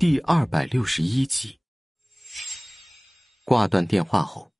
第二百六十一集。挂断电话后，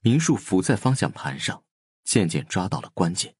明树伏在方向盘上，渐渐抓到了关键。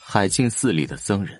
海静寺里的僧人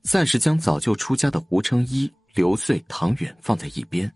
暂时将早就出家的胡成一、刘穗、唐远放在一边，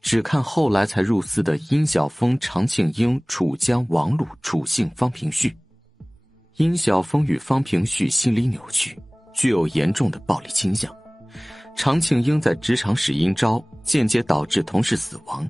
只看后来才入寺的殷晓峰、常庆英、楚江、王禄、楚姓、方平旭。殷晓峰与方平旭心理扭曲，具有严重的暴力倾向。常庆英在职场使阴招，间接导致同事死亡；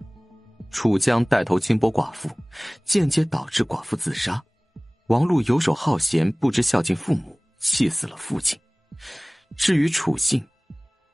楚江带头轻薄寡妇，间接导致寡妇自杀；王璐游手好闲，不知孝敬父母，气死了父亲。至于楚信，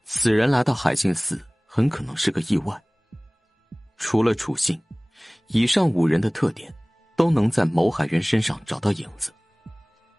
此人来到海信寺很可能是个意外。除了楚信，以上五人的特点都能在牟海渊身上找到影子。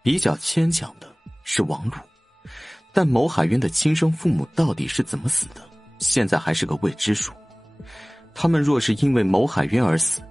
比较牵强的是王璐。但牟海渊的亲生父母到底是怎么死的，现在还是个未知数。他们若是因为牟海渊而死，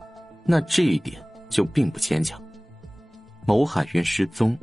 那这一点就并不牵强。牟海渊失踪，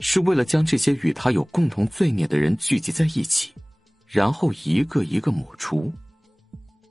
是为了将这些与他有共同罪孽的人聚集在一起，然后一个一个抹除。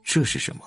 这是什么？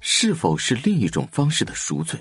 是否是另一种方式的赎罪？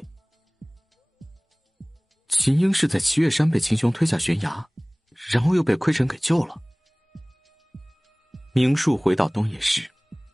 秦英是在齐月山被秦雄推下悬崖，然后又被亏尘给救了。明树回到东野市，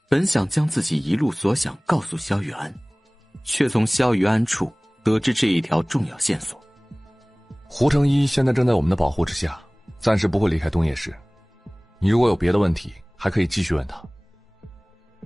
本想将自己一路所想告诉萧雨安，却从萧雨安处得知这一条重要线索。胡成一现在正在我们的保护之下，暂时不会离开东野市。你如果有别的问题，还可以继续问他。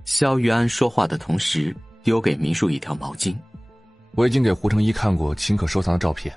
萧玉安说话的同时，丢给明树一条毛巾。我已经给胡成一看过秦可收藏的照片，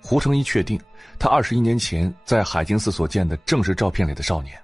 胡成一确定，他二十一年前在海静寺所见的正是照片里的少年。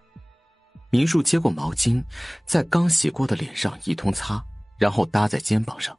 明树接过毛巾，在刚洗过的脸上一通擦，然后搭在肩膀上。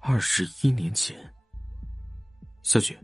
二十一年前，小雪，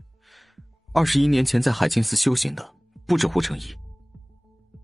二十一年前在海静寺修行的不止胡成一。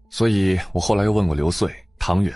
所以我后来又问过刘穗、唐远，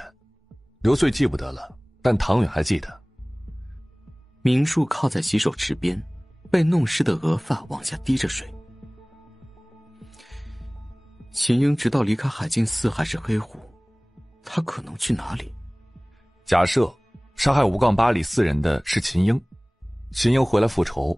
刘穗记不得了，但唐远还记得。明树靠在洗手池边，被弄湿的额发往下滴着水。秦英直到离开海静寺还是黑湖，他可能去哪里？假设杀害吴杠八里四人的是秦英，秦英回来复仇，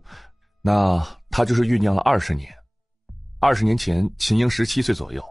那他就是酝酿了二十年。二十年前秦英十七岁左右，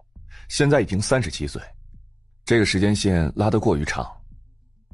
现在已经三十七岁，这个时间线拉得过于长。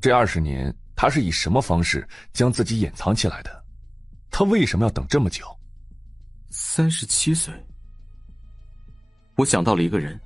这二十年他是以什么方式将自己掩藏起来的？他为什么要等这么久？三十七岁。我想到了一个人。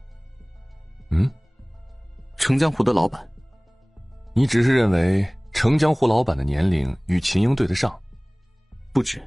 嗯，程江湖的老板。你只是认为程江湖老板的年龄与秦英对得上？不止。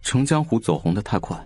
程江湖走红的太快，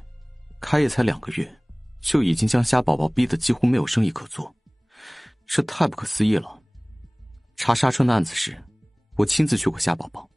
开业才两个月，就已经将虾宝宝逼得几乎没有生意可做，这太不可思议了。查沙川的案子时，我亲自去过虾宝宝，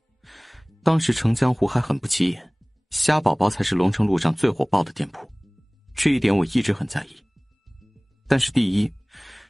当时程江湖还很不起眼，虾宝宝才是龙城路上最火爆的店铺。这一点我一直很在意，但是第一，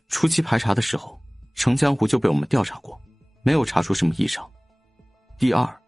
初期排查的时候，程江湖就被我们调查过，没有查出什么异常。第二，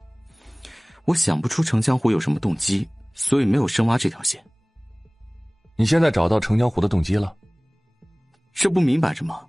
我想不出程江湖有什么动机，所以没有深挖这条线。你现在找到程江湖的动机了？这不明摆着吗？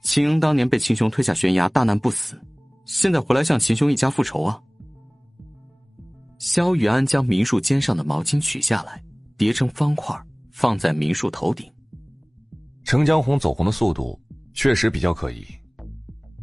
秦英当年被秦雄推下悬崖，大难不死，现在回来向秦雄一家复仇啊！萧雨安将明树肩上的毛巾取下来。叠成方块，放在明树头顶。程江红走红的速度确实比较可疑，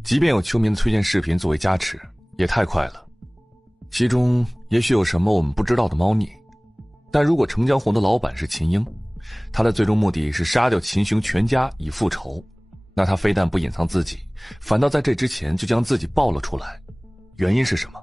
即便有秋明的推荐视频作为加持，也太快了。其中也许有什么我们不知道的猫腻，但如果程江红的老板是秦英，他的最终目的是杀掉秦雄全家以复仇，那他非但不隐藏自己，反倒在这之前就将自己爆了出来，原因是什么？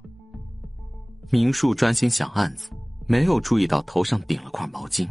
明树专心想案子。没有注意到头上顶了块毛巾。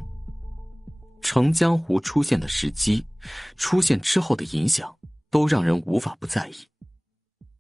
程江湖出现的时机，出现之后的影响，都让人无法不在意。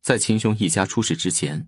在秦雄一家出事之前，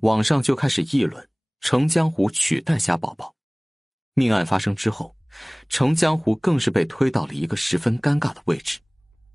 网上就开始议论程江湖取代夏宝宝。命案发生之后，程江湖更是被推到了一个十分尴尬的位置。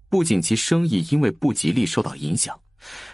不仅其生意因为不吉利受到影响，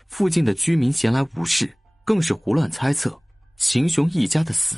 附近的居民闲来无事，更是胡乱猜测。秦雄一家的死，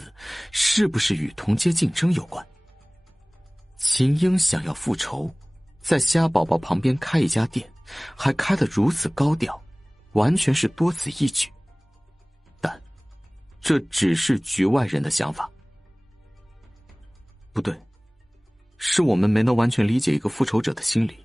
是不是与同阶竞争有关？秦英想要复仇，在虾宝宝旁边开一家店，还开得如此高调，完全是多此一举。但，这只是局外人的想法。不对，是我们没能完全理解一个复仇者的心理。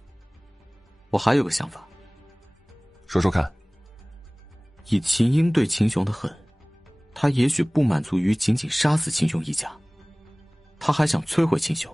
我还有个想法，说说看。以秦英对秦雄的恨，他也许不满足于仅仅杀死秦雄一家，他还想摧毁秦雄。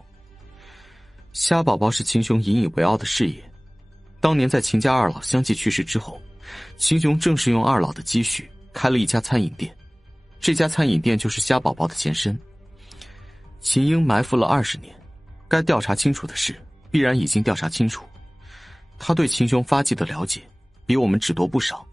虾宝宝是秦雄引以为傲的事业，当年在秦家二老相继去世之后，秦雄正是用二老的积蓄开了一家餐饮店，这家餐饮店就是虾宝宝的前身。秦英埋伏了二十年，该调查清楚的事必然已经调查清楚，他对秦雄发迹的了解比我们只多不少。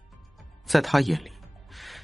在他眼里，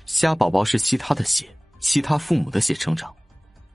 虾宝宝是吸他的血，吸他父母的血成长，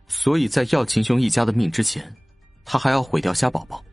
所以在要秦雄一家的命之前，他还要毁掉虾宝宝。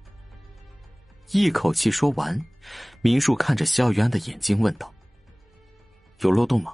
一口气说完，明树看着肖玉安的眼睛问道：“有漏洞吗？”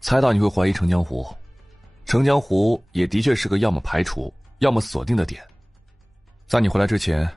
猜到你会怀疑程江湖，程江湖也的确是个要么排除，要么锁定的点。在你回来之前，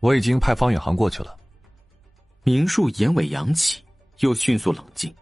我已经派方远航过去了。明树眼尾扬起。又迅速冷静，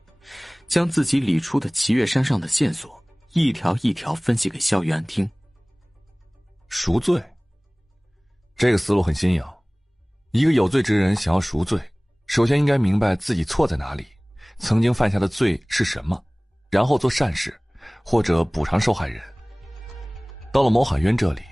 将自己理出的齐月山上的线索一条一条分析给萧玉安听。赎罪，这个思路很新颖。一个有罪之人想要赎罪，首先应该明白自己错在哪里，曾经犯下的罪是什么，然后做善事，或者补偿受害人。到了某海渊这里，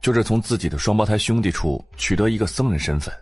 就是从自己的双胞胎兄弟处取得一个僧人身份。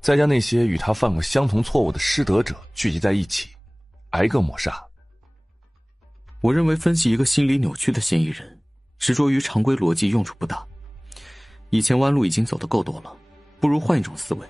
再将那些与他犯过相同错误的失德者聚集在一起，挨个抹杀。我认为分析一个心理扭曲的嫌疑人，执着于常规逻辑用处不大。以前弯路已经走得够多了，不如换一种思维。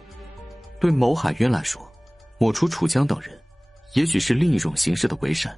对某海渊来说，抹除楚江等人，也许是另一种形式的为善。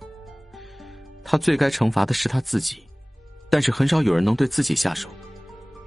他最该惩罚的是他自己，但是很少有人能对自己下手，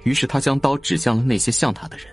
于是他将刀指向了那些像他的人。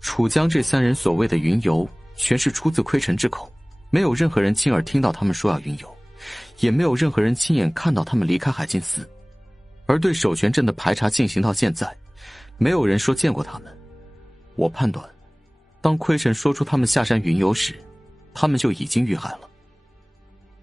楚江这三人所谓的云游，全是出自亏臣之口，没有任何人亲耳听到他们说要云游，也没有任何人亲眼看到他们离开海禁寺。而对守泉镇的排查进行到现在，没有人说见过他们。我判断，当亏尘说出他们下山云游时，他们就已经遇害了。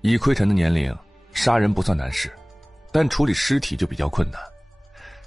以亏尘的年龄，杀人不算难事，但处理尸体就比较困难，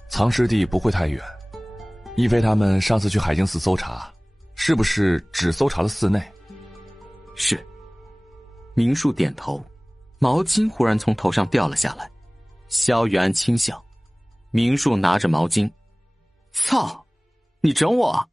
藏尸地不会太远。亦非他们上次去海静寺搜查，是不是只搜查了寺内？是。明树点头，毛巾忽然从头上掉了下来。萧玉安轻笑，明树拿着毛巾，操，你整我！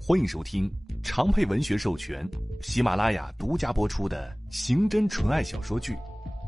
欢迎收听长配文学授权，喜马拉雅独家播出的刑侦纯爱小说剧《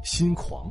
心狂》，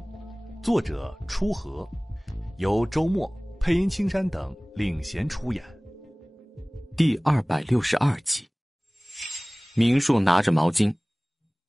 作者初和，由周末。配音：青山等领衔出演。第二百六十二集，明树拿着毛巾，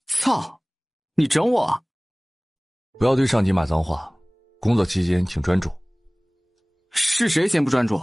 操，你整我！不要对上级骂脏话，工作期间请专注。是谁先不专注？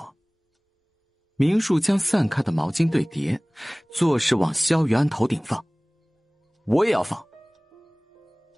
明树将散开的毛巾对叠，做事往萧玉安头顶放。我也要放。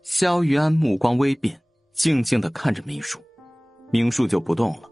萧玉安目光微变，静静的看着明树，明树就不动了。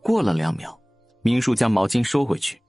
过了两秒，明树将毛巾收回去。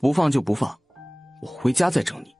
不放就不放，我回家再整你。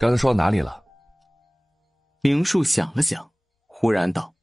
刚才说到哪里了？明树想了想，忽然道：“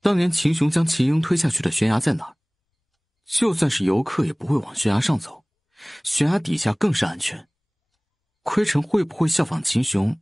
当年秦雄将秦英推下去的悬崖在哪儿？就算是游客也不会往悬崖上走，悬崖底下更是安全。窥臣会不会效仿秦雄？”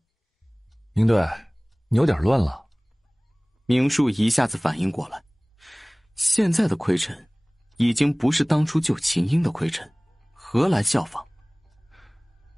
明队，你有点乱了。明树一下子反应过来。现在的亏臣，已经不是当初救秦英的亏臣，何来效仿？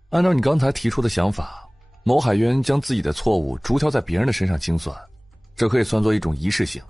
按照你刚才提出的想法，某海渊将自己的错误逐条在别人的身上清算，这可以算作一种仪式性。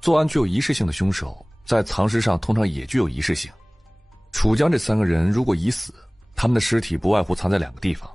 作案具有仪式性的凶手，在藏尸上通常也具有仪式性。楚江这三个人如果已死，他们的尸体不外乎藏在两个地方：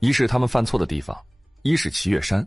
一是他们犯错的地方，一是齐月山。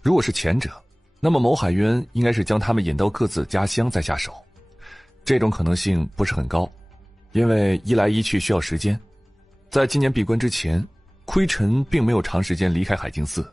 如果是前者。那么，某海渊应该是将他们引到各自家乡再下手，这种可能性不是很高，因为一来一去需要时间。在今年闭关之前，窥尘并没有长时间离开海静寺。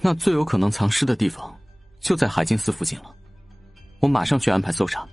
那最有可能藏尸的地方，就在海静寺附近了。我马上去安排搜查。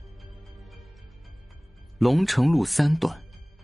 龙城路三段，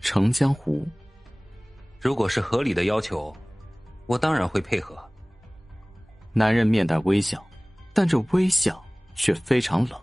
澄江湖。如果是合理的要求，我当然会配合。男人面带微笑，但这微笑却非常冷。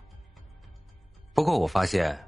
不过我发现，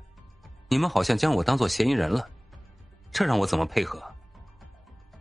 你们好像将我当做嫌疑人了，这让我怎么配合？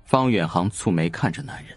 方远航蹙眉看着男人，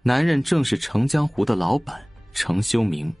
男人正是程江湖的老板程修明，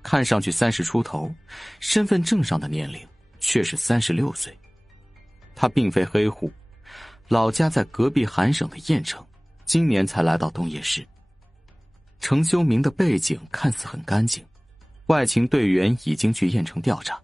看上去三十出头，身份证上的年龄却是三十六岁。他并非黑户，老家在隔壁韩省的燕城，今年才来到东野市。程修明的背景看似很干净，外勤队员已经去燕城调查，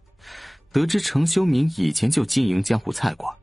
得知程修明以前就经营江湖菜馆，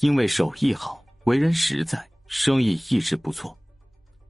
因为手艺好，为人实在。生意一直不错，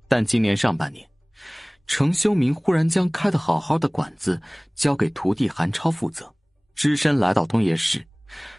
但今年上半年，程修明忽然将开的好好的馆子交给徒弟韩超负责，只身来到东野市，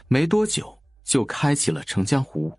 没多久就开启了程江湖。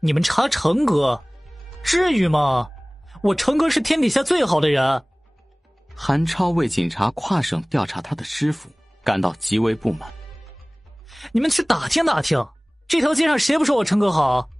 你们查程哥，至于吗？我程哥是天底下最好的人。韩超为警察跨省调查他的师傅感到极为不满。你们去打听打听，这条街上谁不说我程哥好？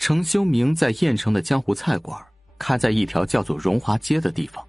程修明在燕城的江湖菜馆开在一条叫做荣华街的地方，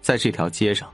在这条街上，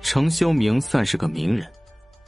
程修明算是个名人，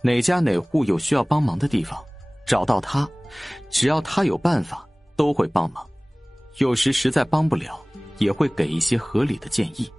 哪家哪户有需要帮忙的地方，找到他，只要他有办法，都会帮忙。有时实在帮不了，也会给一些合理的建议。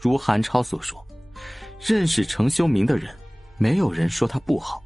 如韩超所说，认识程修明的人，没有人说他不好。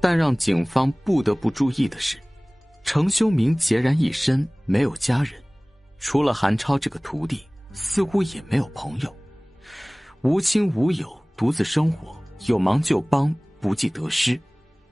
但让警方不得不注意的是。程修明孑然一身，没有家人，除了韩超这个徒弟，似乎也没有朋友，无亲无友，独自生活，有忙就帮，不计得失，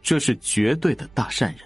这是绝对的大善人。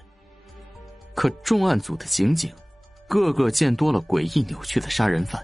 可重案组的刑警，个个见多了诡异扭曲的杀人犯，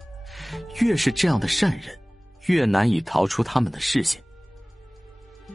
越是这样的善人，越难以逃出他们的视线。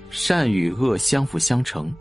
善与恶相辅相成，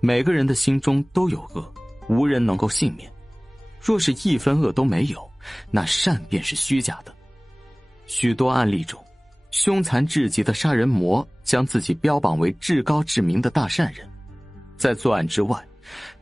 每个人的心中都有恶。无人能够幸免。若是一分恶都没有，那善便是虚假的。许多案例中，凶残至极的杀人魔将自己标榜为至高至明的大善人，在作案之外，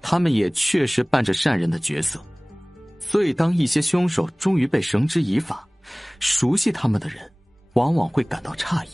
他们也确实扮着善人的角色。所以，当一些凶手终于被绳之以法，熟悉他们的人，往往会感到诧异：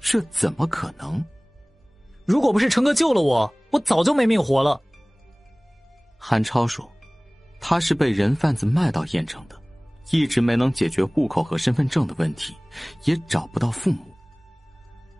这怎么可能？如果不是成哥救了我，我早就没命活了。韩超说：“他是被人贩子卖到燕城的，一直没能解决户口和身份证的问题，也找不到父母，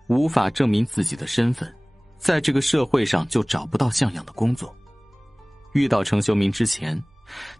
无法证明自己的身份，在这个社会上就找不到像样的工作。遇到程修明之前，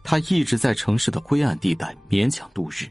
他一直在城市的灰暗地带勉强度日，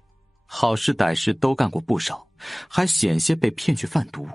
好事歹事都干过不少，还险些被骗去贩毒。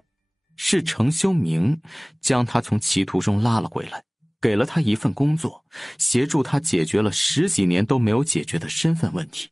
是程修明将他从歧途中拉了回来。”给了他一份工作，协助他解决了十几年都没有解决的身份问题。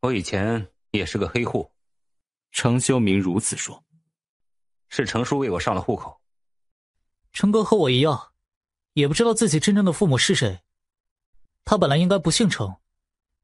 我以前也是个黑户，程修明如此说。是程叔为我上了户口。程哥和我一样，也不知道自己真正的父母是谁。他本来应该不姓程，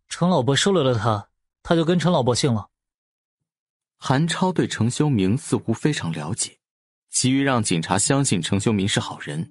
程老伯收留了他，他就跟程老伯姓了。韩超对程修明似乎非常了解。急于让警察相信程修明是好人，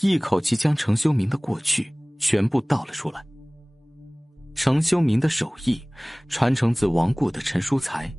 一口气将程修明的过去全部道了出来。程修明的手艺传承自亡故的陈书才，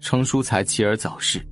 程书才妻儿早逝，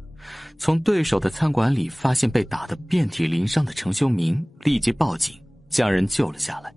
从对手的餐馆里发现被打得遍体鳞伤的程修明，立即报警将人救了下来。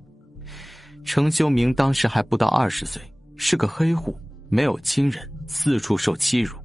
程修明当时还不到二十岁，是个黑户，没有亲人，四处受欺辱。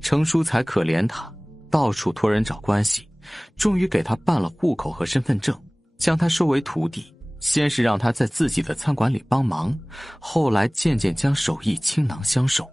程书才可怜他。到处托人找关系，终于给他办了户口和身份证，将他收为徒弟。先是让他在自己的餐馆里帮忙，后来渐渐将手艺倾囊相授。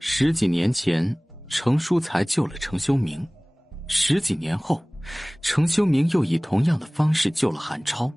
十几年前，程书才救了程修明；十几年后，程修明又以同样的方式救了韩超。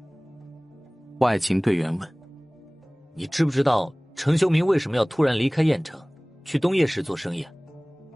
外勤队员问：“你知不知道程修明为什么要突然离开燕城，去东叶市做生意？”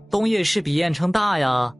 东叶市比燕城大呀，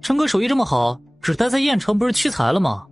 成哥手艺这么好，只待在燕城不是屈才了吗？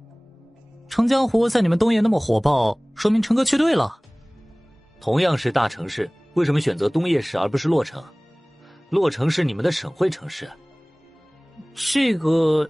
程江湖在你们东叶那么火爆，说明成哥去对了。同样是大城市，为什么选择东叶市而不是洛城？洛城是你们的省会城市。这个，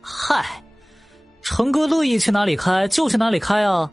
嗨，成哥乐意去哪里开就去哪里开啊。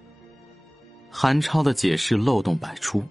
韩超的解释漏洞百出，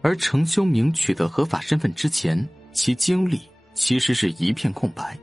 而程修明取得合法身份之前，其经历其实是一片空白。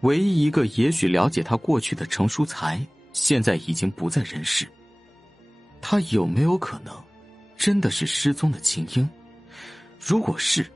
唯一一个也许了解他过去的程书才，现在已经不在人世。他有没有可能，真的是失踪的秦英？如果是，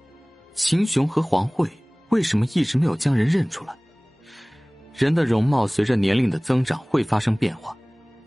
秦雄和黄慧为什么一直没有将人认出来？人的容貌随着年龄的增长会发生变化，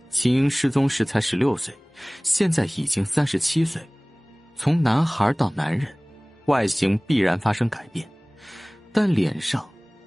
秦英失踪时才十六岁。现在已经三十七岁，从男孩到男人，外形必然发生改变，但脸上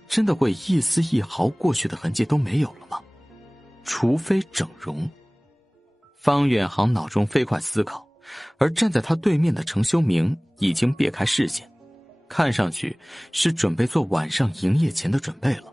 真的会一丝一毫过去的痕迹都没有了吗？除非整容。方远航脑中飞快思考，而站在他对面的程修明已经别开视线，看上去是准备做晚上营业前的准备了。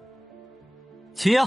秦英，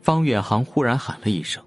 方远航忽然喊了一声。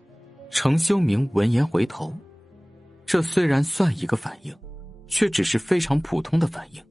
程修明闻言回头，这虽然算一个反应，却只是非常普通的反应。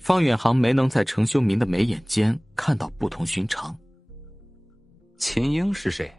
方远航没能在程修明的眉眼间看到不同寻常。秦英是谁？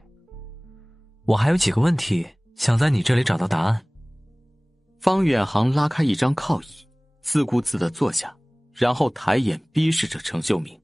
我还有几个问题想在你这里找到答案。方远航拉开一张靠椅，自顾自的坐下，然后抬眼逼视着程秀明。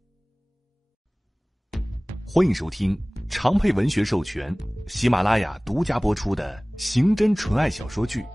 欢迎收听。长配文学授权，喜马拉雅独家播出的刑侦纯爱小说剧《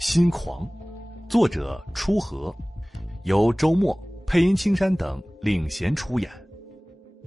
心狂》，作者初和，由周末配音青山等领衔出演。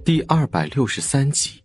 第二百六十三集。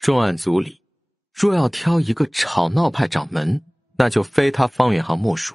重案组里，若要挑一个吵闹派掌门，那就非他方远航莫属。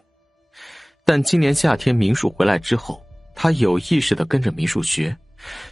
但今年夏天明树回来之后，他有意识的跟着明树学。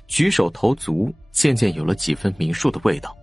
举手投足，渐渐有了几分明树的味道。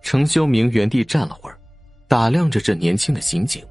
程修明原地站了会儿，打量着这年轻的刑警，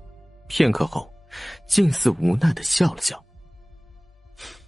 片刻后，近似无奈的笑了笑。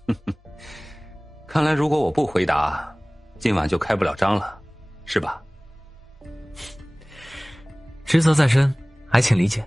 看来，如果我不回答，今晚就开不了张了，是吧？职责在身，还请理解。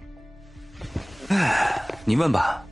哎，你问吧。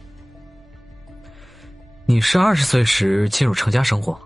你是二十岁时进入成家生活？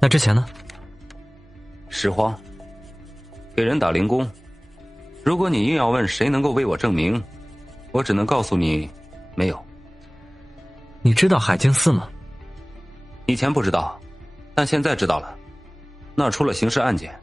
那之前呢？拾荒，给人打零工。如果你硬要问谁能够为我证明，我只能告诉你，没有。你知道海静寺吗？以前不知道，但现在知道了。那儿出了刑事案件。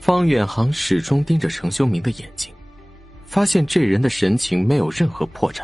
方远航始终盯着程修明的眼睛，发现这人的神情没有任何破绽。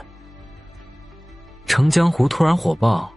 程江湖突然火爆。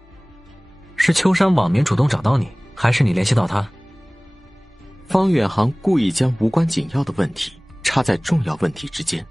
是秋山网民主动找到你，还是你联系到他？方远航故意将无关紧要的问题插在重要问题之间。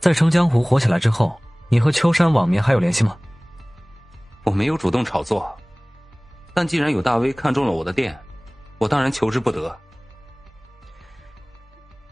在程江湖火起来之后，你和秋山网民还有联系吗？我没有主动炒作，但既然有大 V 看中了我的店，我当然求之不得。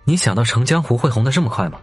你想到程江湖会红的这么快吗？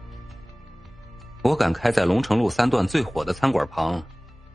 我敢开在龙城路三段最火的餐馆旁。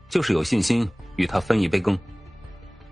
就是有信心与他分一杯羹，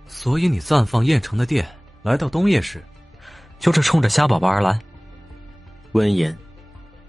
所以你暂放燕城的店，来到东叶市，就是冲着虾宝宝而来。闻言，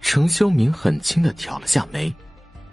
程修明很轻的挑了下眉，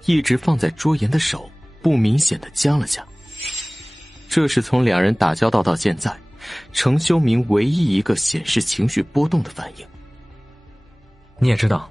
一直放在桌沿的手不明显的僵了下。这是从两人打交道到现在，程修明唯一一个显示情绪波动的反应。你也知道，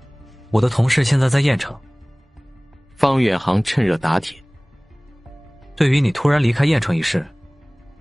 我的同事现在在燕城。方远航趁热打铁。对于你突然离开燕城一事，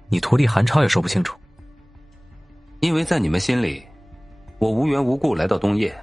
你徒弟韩超也说不清楚。因为在你们心里，我无缘无故来到东叶，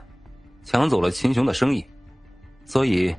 抢走了秦雄的生意，所以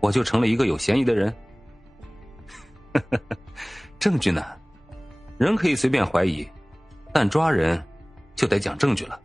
我就成了一个有嫌疑的人。证据呢？人可以随便怀疑，但抓人就得讲证据了。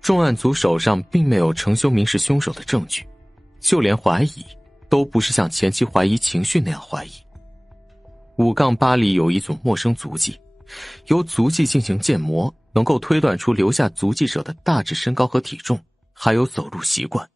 重案组手上并没有程修明是凶手的证据，就连怀疑都不是像前期怀疑情绪那样怀疑。五杠八里有一组陌生足迹，由足迹进行建模，能够推断出留下足迹者的大致身高和体重，还有走路习惯。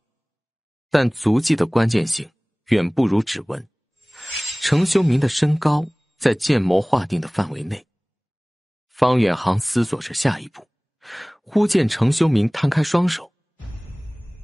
但足迹的关键性远不如指纹。程修明的身高在建模划定的范围内。方远航思索着下一步，忽见程修明摊开双手。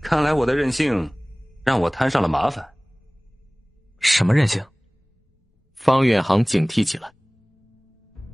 看来我的任性，让我摊上了麻烦。什么任性？方远航警惕起来。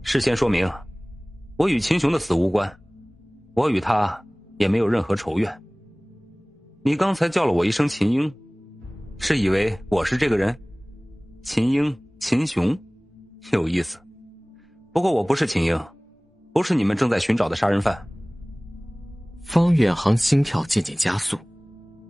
事先说明，我与秦雄的死无关，我与他也没有任何仇怨。你刚才叫了我一声秦英，是以为我是这个人？秦英、秦雄，有意思。不过我不是秦英，不是你们正在寻找的杀人犯。方远航心跳渐渐加速，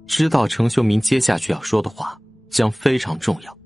知道程修明接下去要说的话将非常重要。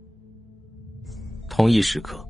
同一时刻，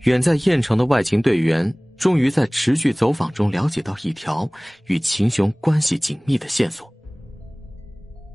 远在燕城的外勤队员终于在持续走访中了解到一条与秦雄关系紧密的线索。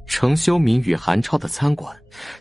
程修明与韩超的餐馆，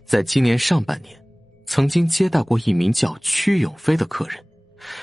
在今年上半年，曾经接待过一名叫屈永飞的客人，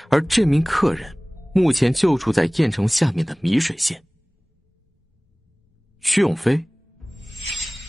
而这名客人目前就住在燕城下面的米水县。屈永飞，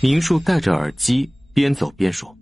明树戴着耳机边走边说。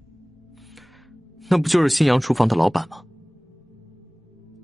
那不就是新阳厨房的老板吗？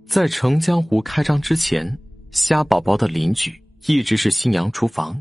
在城江湖开张之前，虾宝宝的邻居一直是新阳厨房。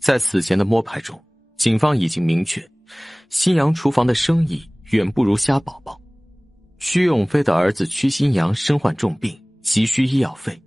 在此前的摸排中，警方已经明确，新阳厨房的生意远不如虾宝宝。屈永飞的儿子屈新阳身患重病，急需医药费，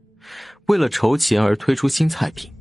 为了筹钱而推出新菜品，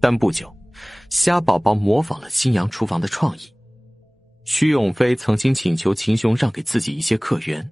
但不久，虾宝宝模仿了新阳厨房的创意。屈永飞曾经请求秦雄让给自己一些客源，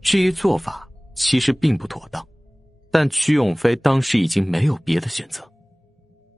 这一做法其实并不妥当，但屈永飞当时已经没有别的选择。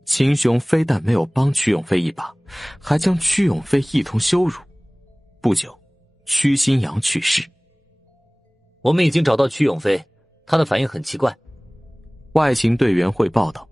秦雄非但没有帮屈永飞一把，还将屈永飞一同羞辱。不久，屈新阳去世。我们已经找到屈永飞，他的反应很奇怪。外勤队员汇报道。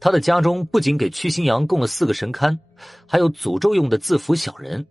他的家中不仅给屈新阳供了四个神龛，还有诅咒用的字符小人。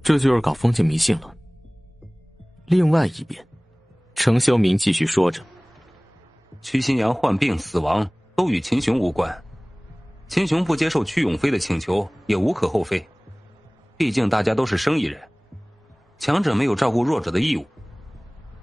这就是搞封建迷信了。另外一边，程修明继续说着：“屈新阳患病死亡都与秦雄无关，秦雄不接受屈永飞的请求也无可厚非，毕竟大家都是生意人，强者没有照顾弱者的义务。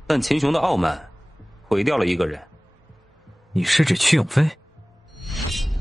但秦雄的傲慢，毁掉了一个人。你是指屈永飞？”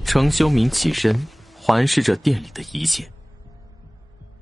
程修明起身，环视着店里的一切。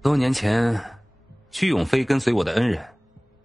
多年前，屈永飞跟随我的恩人，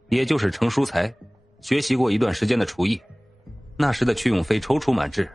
也就是程书才，学习过一段时间的厨艺。那时的屈永飞踌躇满志，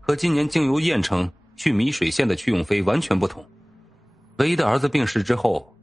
和今年经由燕城去米水县的屈永飞完全不同。唯一的儿子病逝之后，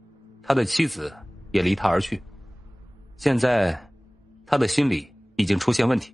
他的妻子也离他而去。现在，他的心里已经出现问题。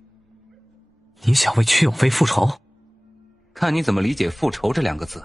你想为屈永飞复仇？看你怎么理解“复仇”这两个字。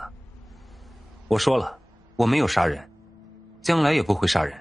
我说了，我没有杀人，将来也不会杀人。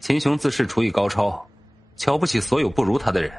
秦雄自恃厨艺高超，瞧不起所有不如他的人。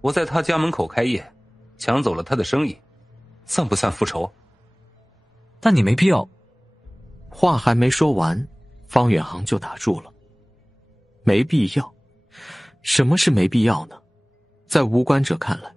我在他家门口开业，抢走了他的生意，算不算复仇？但你没必要。话还没说完，方远航就打住了。没必要？什么是没必要呢？在无关者看来，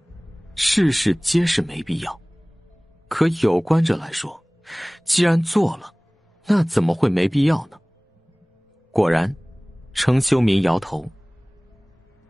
事事皆是没必要。可有关者来说，既然做了，那怎么会没必要呢？果然，程修明摇头。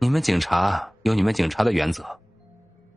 你们警察有你们警察的原则，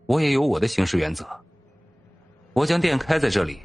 我也有我的行事原则。我将店开在这里，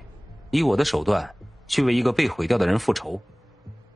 以我的手段去为一个被毁掉的人复仇，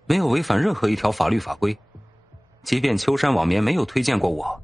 没有违反任何一条法律法规。即便秋山网棉没有推荐过我，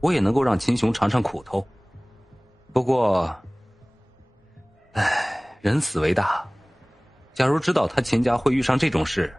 我也能够让秦雄尝尝苦头。不过。唉，人死为大。假如知道他秦家会遇上这种事，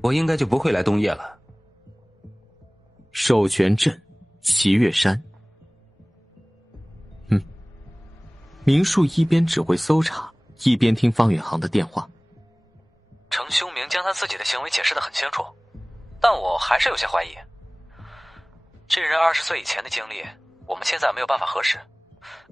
我应该就不会来东叶了。守泉镇，齐月山。嗯，明树一边指挥搜查，一边听方远航的电话。程修明将他自己的行为解释的很清楚，但我还是有些怀疑。这人二十岁以前的经历，我们现在没有办法核实。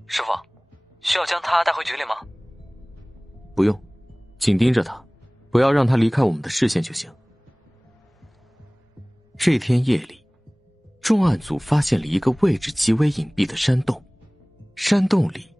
师傅。需要将他带回局里吗？不用，紧盯着他，不要让他离开我们的视线就行。这天夜里，重案组发现了一个位置极为隐蔽的山洞，山洞里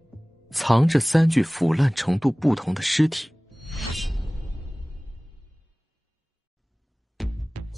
藏着三具腐烂程度不同的尸体。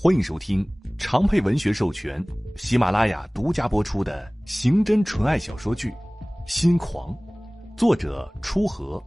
欢迎收听长配文学授权、喜马拉雅独家播出的刑侦纯爱小说剧《心狂》。作者：初和，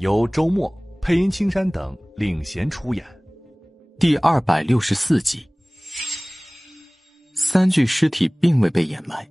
由周末配音、青山等领衔出演。第二百六十四集，三具尸体并未被掩埋，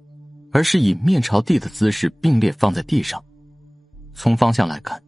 而是以面朝地的姿势并列放在地上。从方向来看，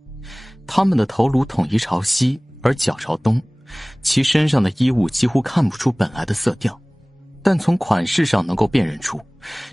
他们的头颅统一朝西，而脚朝东，其身上的衣物几乎看不出本来的色调，但从款式上能够辨认出，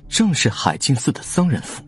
正是海静寺的僧人服。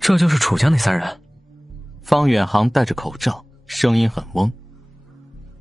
这就是楚家那三人。方远航戴着口罩，声音很嗡。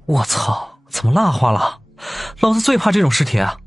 我操，怎么蜡化了？老子最怕这种尸体啊！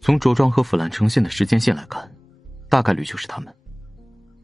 从着装和腐烂呈现的时间线来看，大概率就是他们。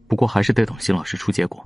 不过还是得等邢老师出结果。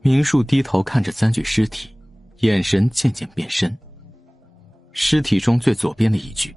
明树低头看着三具尸体，眼神渐渐变深。尸体中最左边的一具，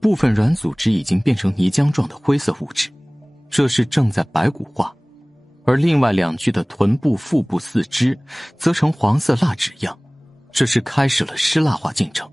部分软组织已经变成泥浆状的灰色物质，这是正在白骨化；而另外两具的臀部、腹部、四肢，则呈黄色蜡纸样，这是开始了湿蜡化进程。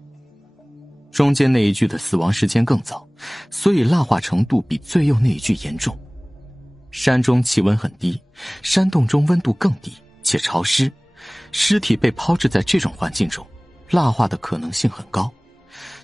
中间那一具的死亡时间更早，所以蜡化程度比最右那一具严重。山中气温很低，山洞中温度更低且潮湿，尸体被抛掷在这种环境中，蜡化的可能性很高。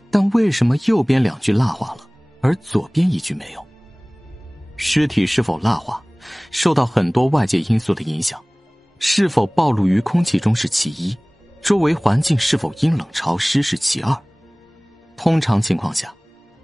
但为什么右边两具蜡化了，而左边一具没有？尸体是否蜡化，受到很多外界因素的影响，是否暴露于空气中是其一，周围环境是否阴冷潮湿是其二。通常情况下。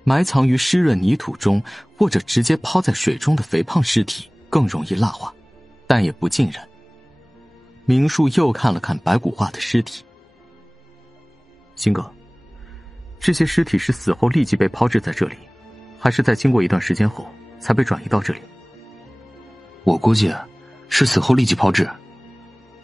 埋藏于湿润泥土中，或者直接抛在水中的肥胖尸体更容易蜡化，但也不尽然。明树又看了看白骨化的尸体，星哥，这些尸体是死后立即被抛掷在这里，还是在经过一段时间后才被转移到这里？我估计是死后立即抛掷。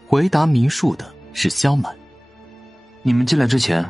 回答明树的是萧满。你们进来之前，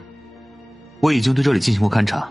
我已经对这里进行过勘察。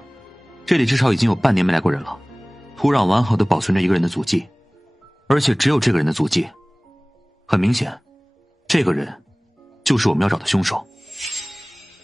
这里至少已经有半年没来过人了，土壤完好的保存着一个人的足迹，而且只有这个人的足迹。很明显，这个人就是我们要找的凶手。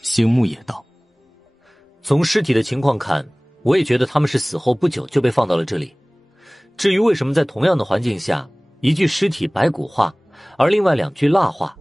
星木也道：“从尸体的情况看，我也觉得他们是死后不久就被放到了这里。至于为什么在同样的环境下，一具尸体白骨化，而另外两具蜡化，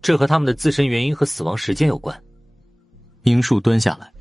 这和他们的自身原因和死亡时间有关。”明树蹲下来。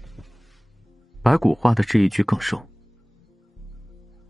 白骨化的这一具更瘦。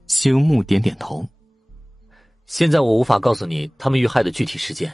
星木点点头。现在我无法告诉你他们遇害的具体时间，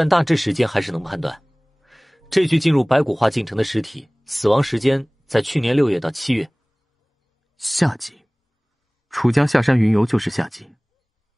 但大致时间还是能判断。这具进入白骨化进程的尸体，死亡时间在去年六月到七月。夏季，楚江下山云游就是夏季，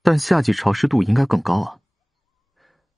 但夏季潮湿度应该更高啊。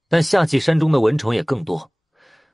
但夏季山中的蚊虫也更多，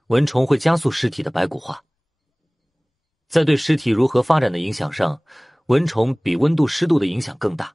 蚊虫会加速尸体的白骨化。在对尸体如何发展的影响上，蚊虫比温度、湿度的影响更大。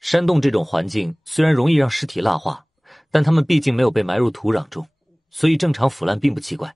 山洞这种环境虽然容易让尸体蜡化，但他们毕竟没有被埋入土壤中，所以正常腐烂并不奇怪。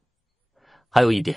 还有一点，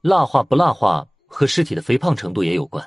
蜡化不蜡化和尸体的肥胖程度也有关。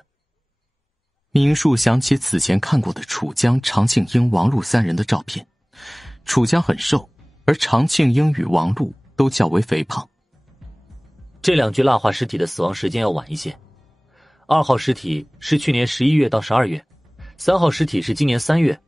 明树想起此前看过的楚江、常庆英、王璐三人的照片，楚江很瘦，而常庆英与王璐都较为肥胖。这两具蜡化尸体的死亡时间要晚一些，二号尸体是去年十一月到十二月，三号尸体是今年三月。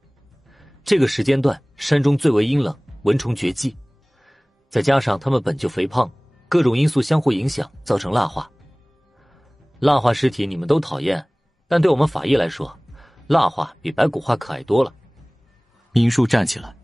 这个时间段山中最为阴冷，蚊虫绝迹，再加上他们本就肥胖，各种因素相互影响，造成蜡化。蜡化尸体你们都讨厌，但对我们法医来说，蜡化比白骨化可爱多了。明树站起来，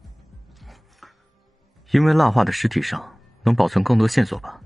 因为蜡化的尸体上能保存更多线索吧。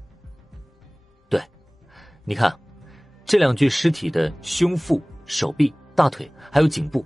对你看，这两具尸体的胸腹、手臂、大腿还有颈部，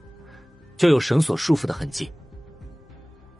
就有绳索束缚的痕迹。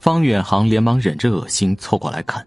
方远航连忙忍着恶心凑过来看，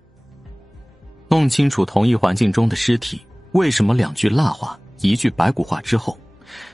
弄清楚同一环境中的尸体为什么两具蜡化，一具白骨化之后，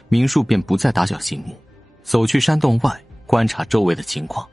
明树便不再打搅醒目，走去山洞外观察周围的情况。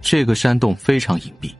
这个山洞非常隐蔽，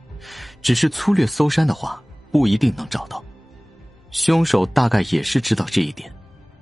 只是粗略搜山的话，不一定能找到。凶手大概也是知道这一点，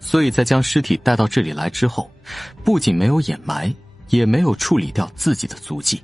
所以在将尸体带到这里来之后，不仅没有掩埋，也没有处理掉自己的足迹。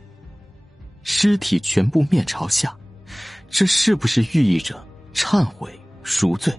尸体全部面朝下，这是不是寓意着忏悔赎罪？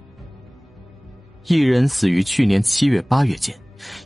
一人死于去年七月八月间，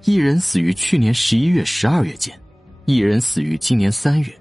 一人死于去年十一月十二月间，一人死于今年三月，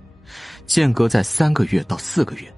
间隔在三个月到四个月，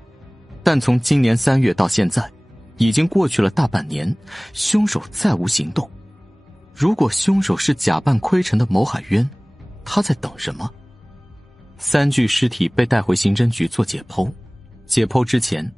但从今年三月到现在。已经过去了大半年，凶手再无行动。如果凶手是假扮亏臣的谋海渊，他在等什么？三具尸体被带回刑侦局做解剖，解剖之前，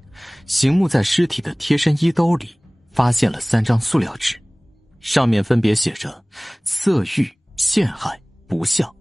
邢木在尸体的贴身衣兜里发现了三张塑料纸，上面分别写着“色欲、陷害、不孝”，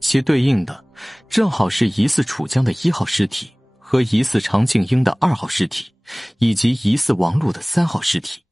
其对应的正好是疑似楚江的一号尸体和疑似常静英的二号尸体，以及疑似王璐的三号尸体。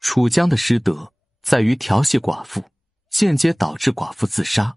楚江的失德在于调戏寡妇，间接导致寡妇自杀。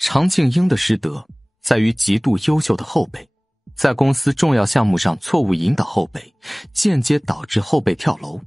常静英的失德在于极度优秀的后辈，在公司重要项目上错误引导后辈，间接导致后辈跳楼；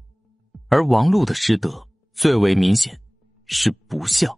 而王璐的失德最为明显，是不孝。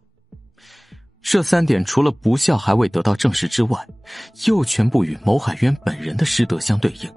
这三点除了不孝还未得到证实之外，又全部与牟海渊本人的失德相对应。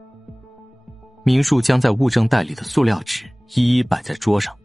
明树将在物证袋里的塑料纸一一摆在桌上。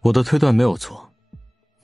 我的推断没有错。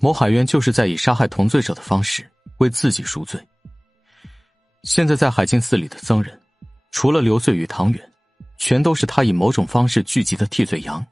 牟海渊就是在以杀害同罪者的方式为自己赎罪。现在在海静寺里的僧人，除了刘穗与唐远，全都是他以某种方式聚集的替罪羊。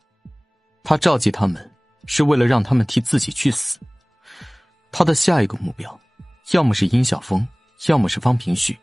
他召集他们，是为了让他们替自己去死。他的下一个目标，要么是殷晓峰，要么是方平旭，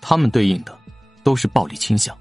他们对应的都是暴力倾向。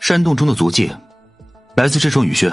山洞中的足迹，来自这双雨靴。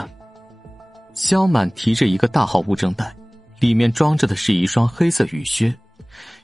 萧满提着一个大号物证袋。里面装着的是一双黑色雨靴，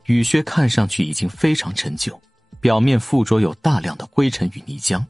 雨靴看上去已经非常陈旧，表面附着有大量的灰尘与泥浆。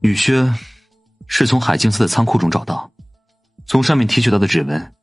雨靴是从海静寺的仓库中找到，从上面提取到的指纹，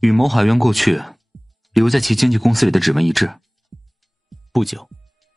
与某海渊过去留在其经纪公司里的指纹一致。不久，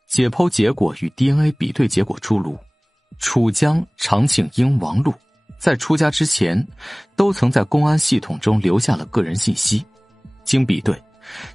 解剖结果与 DNA 比对结果出炉，楚江、长庆英、王璐。在出家之前，都曾在公安系统中留下了个人信息。经比对，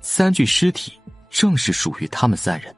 三具尸体正是属于他们三人。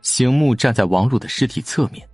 邢木站在王璐的尸体侧面，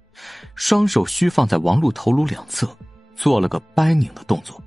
双手虚放在王璐头颅两侧，做了个掰拧的动作。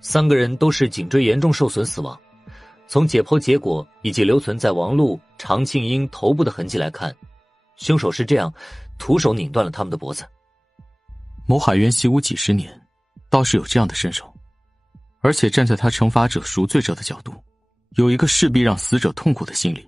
三个人都是颈椎严重受损死亡。从解剖结果以及留存在王璐、常庆英头部的痕迹来看，凶手是这样徒手拧断了他们的脖子。某海渊习武几十年，倒是有这样的身手，而且站在他惩罚者、赎罪者的角度，有一个势必让死者痛苦的心理。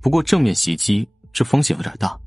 不过正面袭击这风险有点大。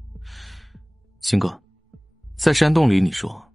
秦哥，在山洞里，你说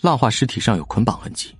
蜡化尸体上有捆绑痕迹，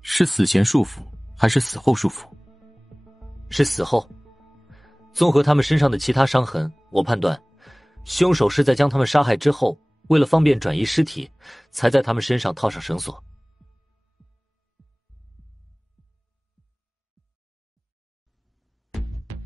是死前束缚还是死后束缚？是死后。综合他们身上的其他伤痕，我判断，凶手是在将他们杀害之后。为了方便转移尸体，才在他们身上套上绳索。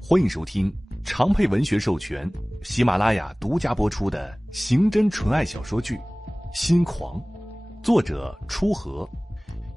欢迎收听长配文学授权、喜马拉雅独家播出的刑侦纯爱小说剧《心狂》，作者初和，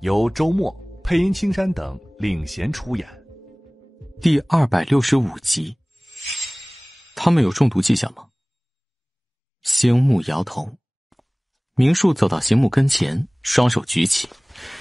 由周末、配音青山等领衔出演。第二百六十五集，他们有中毒迹象吗？邢木摇头，明树走到邢木跟前，双手举起，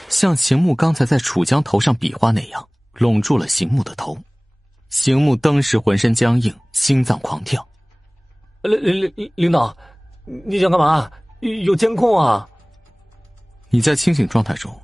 像邢木刚才在楚江头上比划那样，拢住了邢木的头。邢木当时浑身僵硬，心脏狂跳。领领领领导，你想干嘛？有监控啊！你在清醒状态中，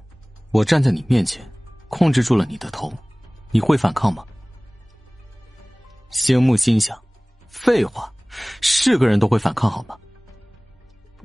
我站在你面前，控制住了你的头，你会反抗吗？邢木心想：废话。是个人都会反抗，好吗？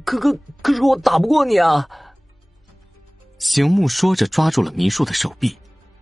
可可可是我打不过你啊！邢木说着，抓住了迷树的手臂，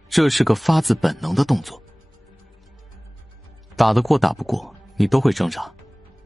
这是个发自本能的动作。打得过打不过，你都会挣扎，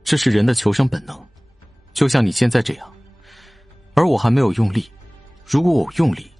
这是人的求生本能，就像你现在这样。而我还没有用力，如果我用力，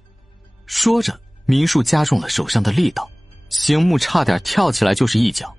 说着，明树加重了手上的力道，邢木差点跳起来就是一脚，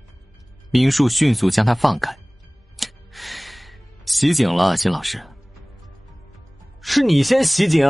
明树迅速将他放开。袭警了，金老师。是你先袭警。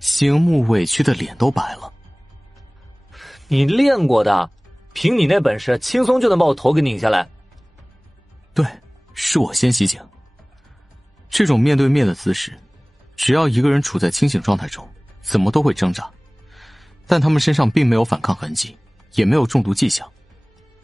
邢木委屈的脸都白了。你练过的，凭你那本事，轻松就能把我头给拧下来。对，是我先袭警。这种面对面的姿势，只要一个人处在清醒状态中，怎么都会挣扎。但他们身上并没有反抗痕迹，也没有中毒迹象，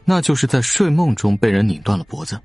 那就是在睡梦中被人拧断了脖子。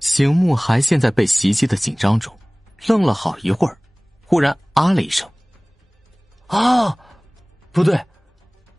邢木还陷在被袭击的紧张中，愣了好一会儿，忽然啊了一声：“啊，不对，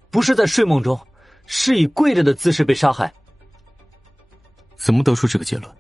不是在睡梦中，是以跪着的姿势被杀害。怎么得出这个结论？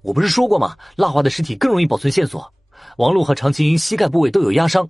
我不是说过吗？蜡化的尸体更容易保存线索。王璐和常青英膝盖部位都有压伤，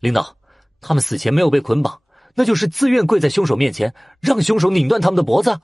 领导，他们死前没有被捆绑，那就是自愿跪在凶手面前，让凶手拧断他们的脖子。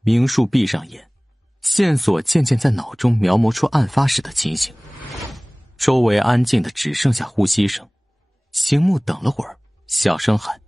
明树闭上眼，线索渐渐在脑中描摹出案发时的情形。周围安静的只剩下呼吸声。邢木等了会儿，小声喊：“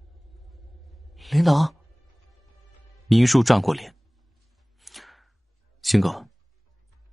领导。”明树转过脸：“邢哥，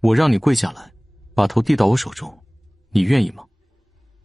我让你跪下来，把头递到我手中。”你愿意吗？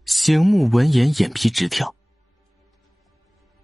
邢木闻言，眼皮直跳。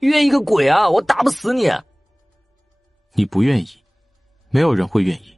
愿意个鬼啊！我打不死你。你不愿意，没有人会愿意。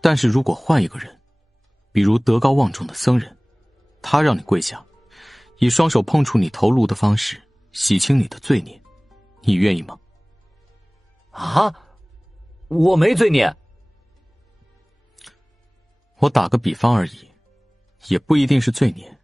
但是如果换一个人，比如德高望重的僧人，他让你跪下，以双手碰触你头颅的方式洗清你的罪孽，你愿意吗？啊！我没罪孽。我打个比方而已。也不一定是罪孽，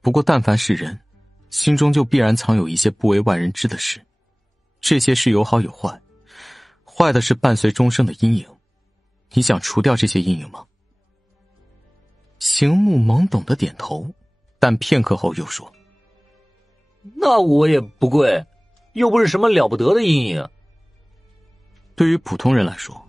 不过但凡是人，心中就必然藏有一些不为外人知的事，这些事有好有坏，坏的是伴随终生的阴影。你想除掉这些阴影吗？邢木懵懂的点头，但片刻后又说：“那我也不贵，又不是什么了不得的阴影。对于普通人来说，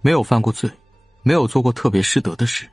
没有犯过罪，没有做过特别失德的事。”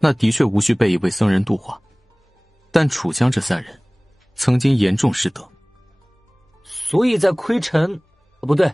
那的确无需被一位僧人度化，但楚江这三人曾经严重失德，所以在亏尘，不对，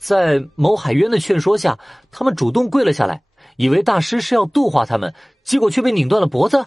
在某海渊的劝说下，他们主动跪了下来，以为大师是要度化他们，结果却被拧断了脖子。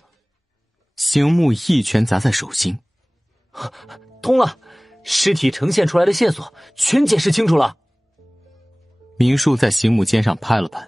醒木一拳砸在手心，通了，尸体呈现出来的线索全解释清楚了。明树在邢木肩上拍了拍。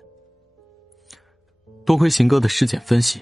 多亏邢哥的尸检分析，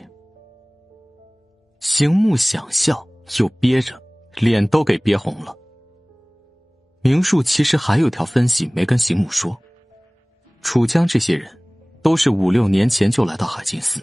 邢木想笑又憋着，脸都给憋红了。明树其实还有条分析没跟邢木说：楚江这些人都是五六年前就来到海静寺，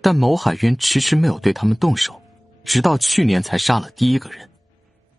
但某海渊迟迟没有对他们动手，直到去年才杀了第一个人。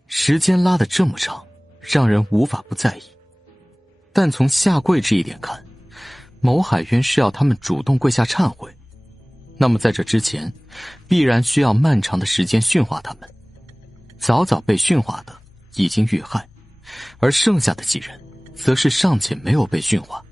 时间拉得这么长，让人无法不在意。但从下跪这一点看。某海渊是要他们主动跪下忏悔，那么在这之前，必然需要漫长的时间驯化他们。早早被驯化的已经遇害，而剩下的几人，则是尚且没有被驯化。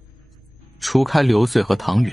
除开刘穗和唐远，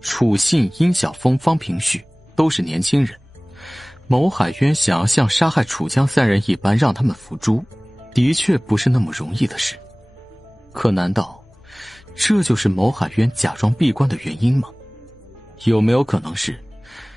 楚信、殷晓峰、方平旭都是年轻人。某海渊想要像杀害楚江三人一般让他们伏诛，的确不是那么容易的事。可难道？这就是某海渊假装闭关的原因吗？有没有可能是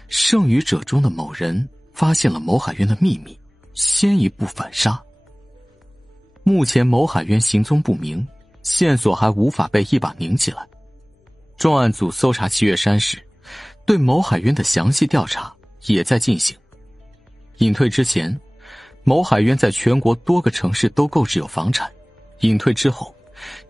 剩余者中的某人发现了某海渊的秘密，先一步反杀？目前某海渊行踪不明，线索还无法被一把拧起来。重案组搜查七月山时，对某海渊的详细调查也在进行。隐退之前，某海渊在全国多个城市都购置有房产；隐退之后。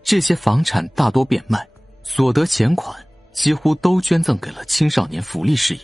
这些房产大多变卖，所得钱款几乎都捐赠给了青少年福利事业。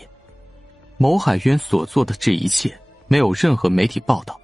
某海渊所做的这一切没有任何媒体报道，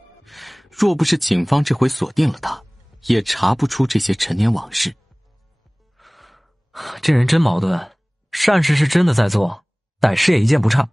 若不是警方这回锁定了他，也查不出这些陈年往事。这人真矛盾，善事是真的在做，歹事也一件不差。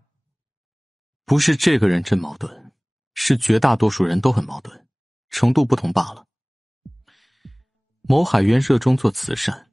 不是这个人真矛盾，是绝大多数人都很矛盾，程度不同罢了。某海渊热衷做慈善，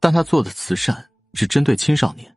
但他做的慈善只针对青少年。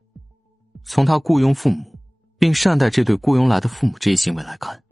从他雇佣父母，并善待这对雇佣来的父母这一行为来看，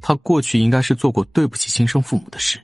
他过去应该是做过对不起亲生父母的事，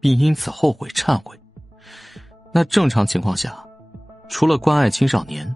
并因此后悔忏悔。那正常情况下，除了关爱青少年，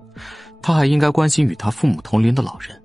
他还应该关心与他父母同龄的老人。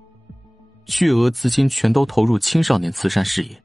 巨额资金全都投入青少年慈善事业，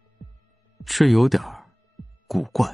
这有点古怪。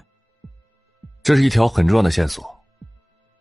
这是一条很重要的线索。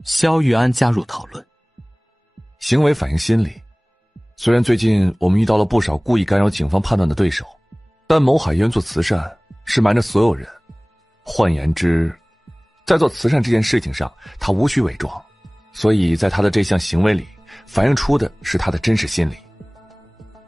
肖玉安加入讨论。行为反映心理。虽然最近我们遇到了不少故意干扰警方判断的对手，但某海渊做慈善是瞒着所有人。换言之，在做慈善这件事情上，他无需伪装，所以在他的这项行为里，反映出的是他的真实心理。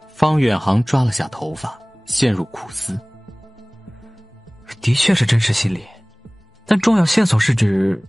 方远航抓了下头发，陷入苦思。的确是真实心理。但重要线索是指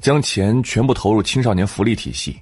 将钱全部投入青少年福利体系，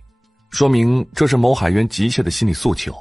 说明这是某海渊急切的心理诉求。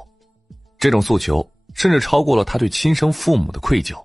这种诉求甚至超过了他对亲生父母的愧疚。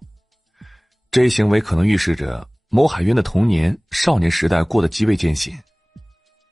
这一行为可能预示着某海渊的童年、少年时代过得极为艰辛，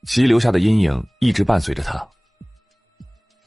其留下的阴影一直伴随着他。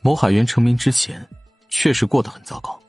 某海渊成名之前，确实过得很糟糕。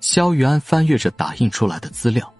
肖玉安翻阅着打印出来的资料。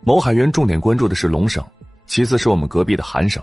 某海渊重点关注的是龙省，其次是我们隔壁的韩省。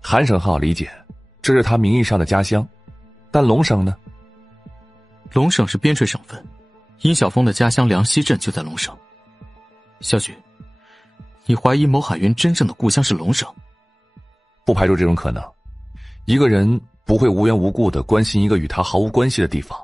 韩省很好理解，这是他名义上的家乡，但龙省呢？龙省是边陲省份，殷晓峰的家乡梁溪镇就在龙省。小雪，你怀疑某海云真正的故乡是龙省？不排除这种可能。一个人。不会无缘无故的关心一个与他毫无关系的地方。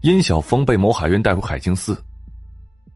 殷晓峰被某海云带回海静寺，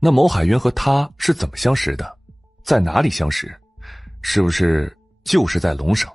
那某海云和他是怎么相识的？在哪里相识？是不是就是在龙省？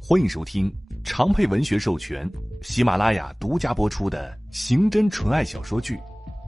欢迎收听长配文学授权、喜马拉雅独家播出的刑侦纯爱小说剧《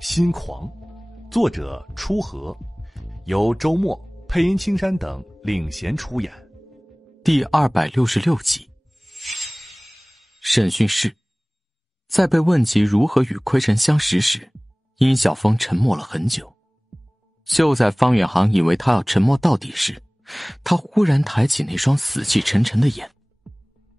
心狂》，作者初和，由周末配音青山等领衔出演。第二百六十六集，审讯室，在被问及如何与亏尘相识时，殷晓峰沉默了很久。就在方远航以为他要沉默到底时，他忽然抬起那双死气沉沉的眼。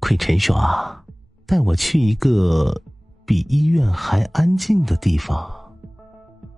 亏尘说：“啊带我去一个比医院还安静的地方。”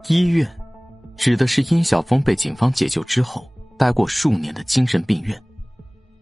医院，指的是殷晓峰被警方解救之后待过数年的精神病院。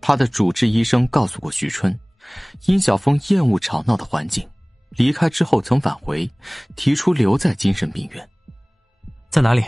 他的主治医生告诉过徐春，殷晓峰厌恶吵闹的环境，离开之后曾返回，提出留在精神病院。在哪里？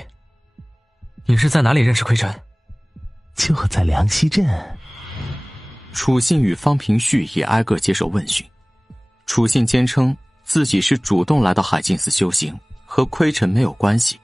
你是在哪里认识奎晨？就在梁溪镇。楚信与方平旭也挨个接受问询。楚信坚称自己是主动来到海静寺修行，和亏臣没有关系；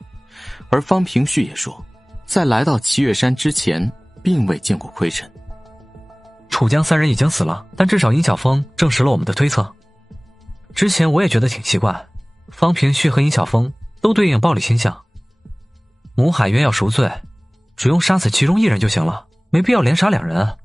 而方平旭也说，在来到齐月山之前，并未见过亏臣。楚江三人已经死了，但至少殷晓峰证实了我们的推测。之前我也觉得挺奇怪，方平旭和殷晓峰都对应暴力倾向。母海渊要赎罪，只用杀死其中一人就行了，没必要连杀两人。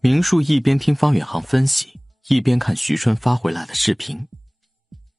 明树一边听方远航分析，一边看徐春发回来的视频。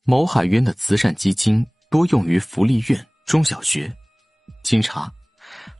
某海渊的慈善基金多用于福利院、中小学。经查，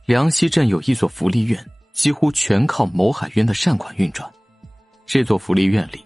梁溪镇有一所福利院。几乎全靠某海渊的善款运转，这座福利院里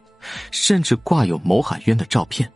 甚至挂有某海渊的照片。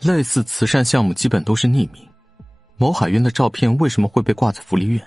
类似慈善项目基本都是匿名，某海渊的照片为什么会被挂在福利院？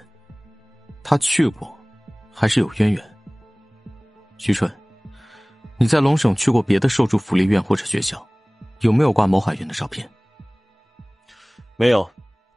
他去过，还是有渊源？徐春，你在龙省去过别的受助福利院或者学校，有没有挂某海院的照片？没有，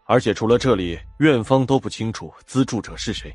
而且除了这里，院方都不清楚资助者是谁。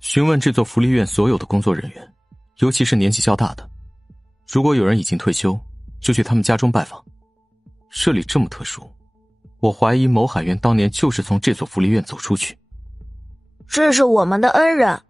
询问这座福利院所有的工作人员，尤其是年纪较大的，如果有人已经退休，就去他们家中拜访。这里这么特殊，我怀疑某海渊当年就是从这所福利院走出去。这是我们的恩人。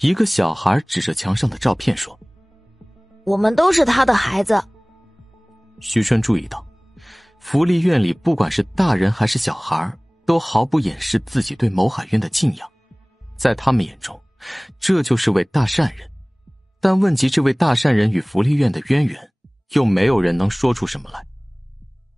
一个小孩指着墙上的照片说：“我们都是他的孩子。”徐春注意到，福利院里不管是大人还是小孩，都毫不掩饰自己对某海渊的敬仰。在他们眼中，这就是位大善人，但问及这位大善人与福利院的渊源，又没有人能说出什么来。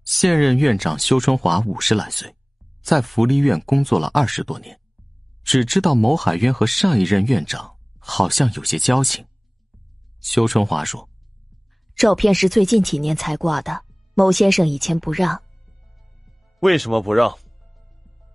现任院长修春华五十来岁，在福利院工作了二十多年，只知道某海渊和上一任院长好像有些交情。修春华说：“照片是最近几年才挂的，某先生以前不让。为什么不让？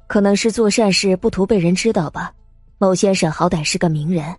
可能是做善事不图被人知道吧。”某先生好歹是个名人，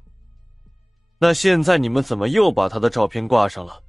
那现在你们怎么又把他的照片挂上了？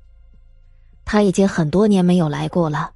他已经很多年没有来过了，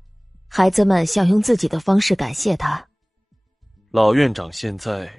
孩子们想用自己的方式感谢他。老院长现在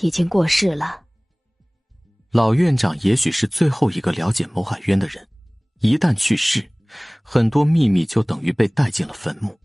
已经过世了。老院长也许是最后一个了解某海渊的人，一旦去世，很多秘密就等于被带进了坟墓。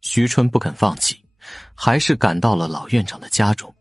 徐春不肯放弃，还是赶到了老院长的家中。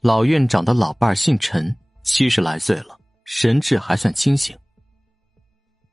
老院长的老伴姓陈，七十来岁了，神志还算清醒。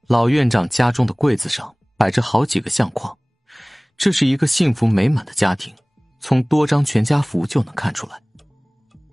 老院长家中的柜子上摆着好几个相框，这是一个幸福美满的家庭，从多张全家福就能看出来。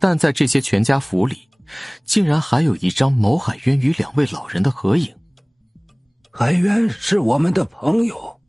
但在这些全家福里，竟然还有一张牟海渊与两位老人的合影。海渊是我们的朋友。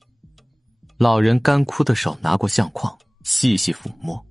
老人干枯的手拿过相框，细细抚摸。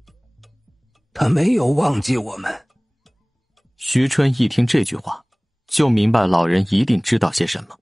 他没有忘记我们。徐春一听这句话，就明白老人一定知道些什么。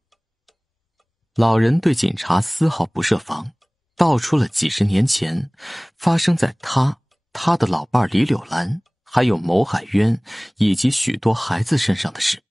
老人对警察丝毫不设防，道出了几十年前发生在他、他的老伴李柳兰，还有牟海渊以及许多孩子身上的事。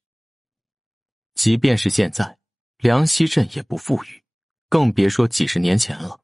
即便是现在，梁溪镇也不富裕，更别说几十年前了。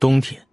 冬天，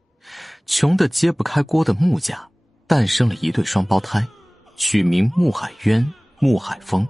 穷得揭不开锅的穆家诞生了一对双胞胎，取名穆海渊、穆海峰。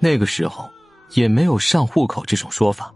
那个时候。也没有上户口这种说法，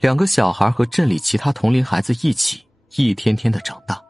两个小孩和镇里其他同龄孩子一起，一天天的长大。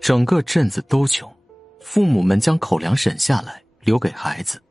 整个镇子都穷，父母们将口粮省下来留给孩子，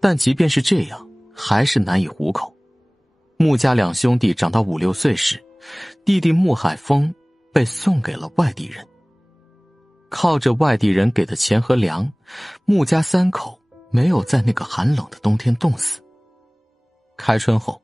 但即便是这样，还是难以糊口。穆家两兄弟长到五六岁时，弟弟穆海峰被送给了外地人。靠着外地人给的钱和粮，穆家三口没有在那个寒冷的冬天冻死。开春后，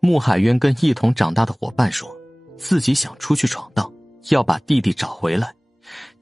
穆海渊跟一同长大的伙伴说，自己想出去闯荡，要把弟弟找回来，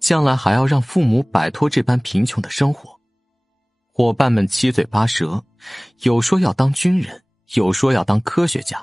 将来还要让父母摆脱这般贫穷的生活。伙伴们七嘴八舌，有说要当军人，有说要当科学家，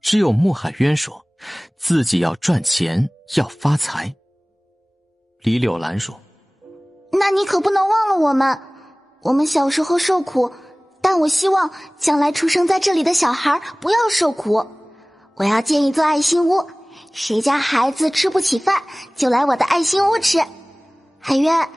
只有穆海渊说，自己要赚钱，要发财。李柳兰说：“那你可不能忘了我们，我们小时候受苦。”但我希望将来出生在这里的小孩不要受苦。我要建一座爱心屋，谁家孩子吃不起饭，就来我的爱心屋吃。海渊，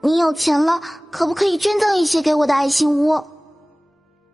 你有钱了，可不可以捐赠一些给我的爱心屋？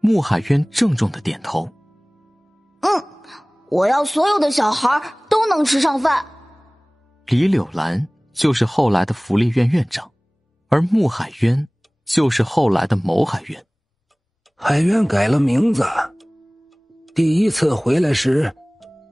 穆海渊郑重的点头。嗯，我要所有的小孩都能吃上饭。李柳兰就是后来的福利院院长，而穆海渊就是后来的牟海渊。海渊改了名字。第一次回来时，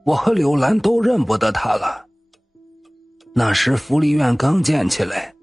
我和柳兰都认不得他了。那时福利院刚建起来，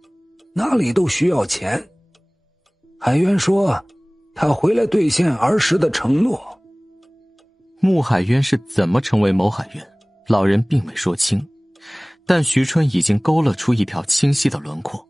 哪里都需要钱。海渊说，他回来兑现儿时的承诺。穆海渊是怎么成为某海渊？老人并未说清，但徐春已经勾勒出一条清晰的轮廓，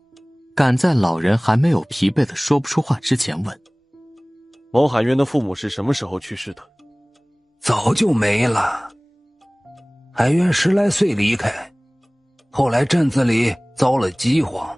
赶在老人还没有疲惫的说不出话之前问。毛海渊的父母是什么时候去世的？早就没了。海渊十来岁离开，后来镇子里遭了饥荒，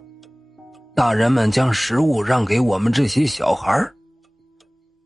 大人们将食物让给我们这些小孩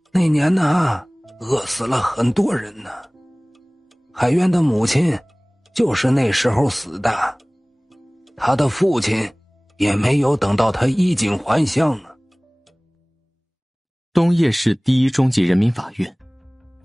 那年呢，饿死了很多人呢。海渊的母亲就是那时候死的，他的父亲也没有等到他衣锦还乡呢。东叶市第一中级人民法院，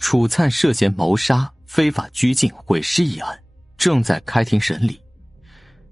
楚灿涉嫌谋杀、非法拘禁、毁尸一案正在开庭审理。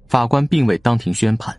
法官并未当庭宣判，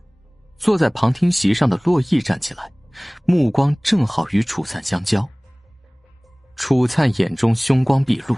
坐在旁听席上的洛毅站起来，目光正好与楚灿相交。楚灿眼中凶光毕露，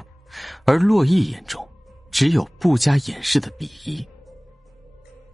而洛毅眼中只有不加掩饰的鄙夷。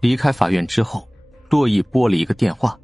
离开法院之后，洛毅拨了一个电话，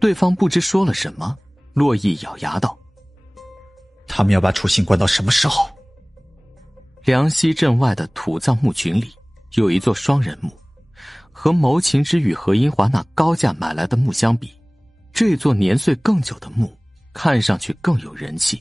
对方不知说了什么。洛毅咬牙道：“他们要把楚信关到什么时候？”梁溪镇外的土葬墓群里有一座双人墓，和谋情之与何英华那高价买来的墓相比，这座年岁更久的墓看上去更有人气。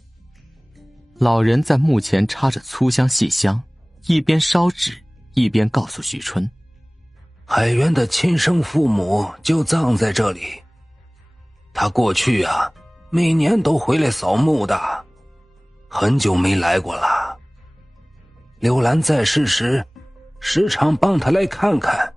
老人在墓前插着粗香细香，一边烧纸一边告诉许春：“海渊的亲生父母就葬在这里，他过去啊。”每年都回来扫墓的，很久没来过了。刘兰在世时，时常帮他来看看。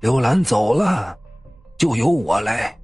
刘兰走了，就由我来。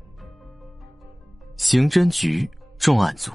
刑侦局重案组，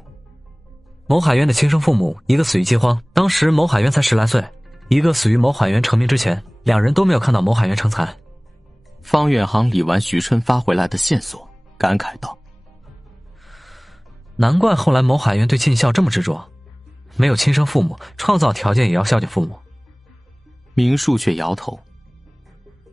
牟海渊的亲生父母，一个死于饥荒，当时牟海渊才十来岁；一个死于牟海渊成名之前，两人都没有看到牟海渊成才。方远航理完徐春发回来的线索，感慨道。难怪后来某海渊对尽孝这么执着，没有亲生父母，创造条件也要孝敬父母。明树却摇头。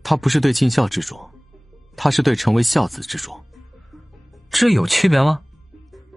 他不是对尽孝执着，他是对成为孝子执着。这有区别吗？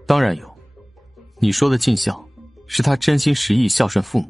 当然有。你说的尽孝，是他真心实意孝顺父母；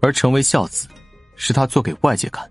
而成为孝子，是他做给外界看。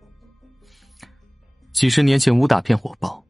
几十年前武打片火爆，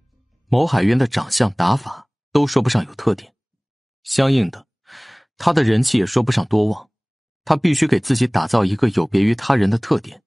某海渊的长相、打法都说不上有特点，相应的，他的人气也说不上多旺。他必须给自己打造一个有别于他人的特点，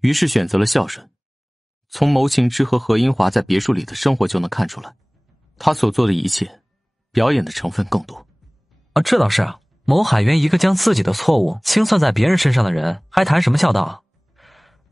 于是选择了孝顺。从牟晴之和何英华在别墅里的生活就能看出来，他所做的一切，表演的成分更多。啊，这倒是。啊牟海渊一个将自己的错误清算在别人身上的人，还谈什么孝道？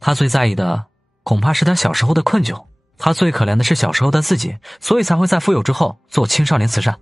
他最在意的恐怕是他小时候的困窘，他最可怜的是小时候的自己，所以才会在富有之后做青少年慈善。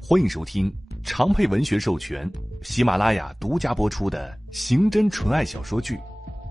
欢迎收听长配文学授权、喜马拉雅独家播出的刑侦纯爱小说剧《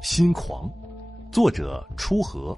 心狂》，作者初和，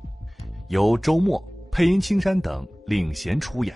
由周末配音青山等领衔出演。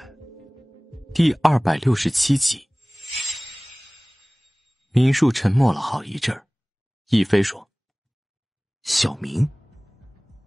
第二百六十七集。明树沉默了好一阵儿，亦飞说：“小明，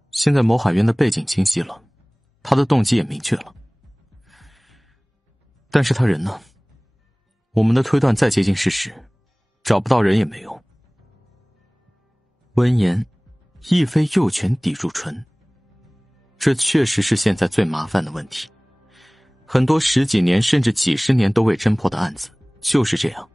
现在某海渊的背景清晰了，他的动机也明确了，但是他人呢？”我们的推断再接近事实，找不到人也没用。闻言，亦飞右拳抵住唇。这确实是现在最麻烦的问题。很多十几年甚至几十年都未侦破的案子就是这样，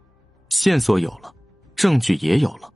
线索有了，证据也有了，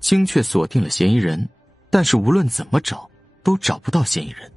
精确锁定了嫌疑人，但是无论怎么找都找不到嫌疑人。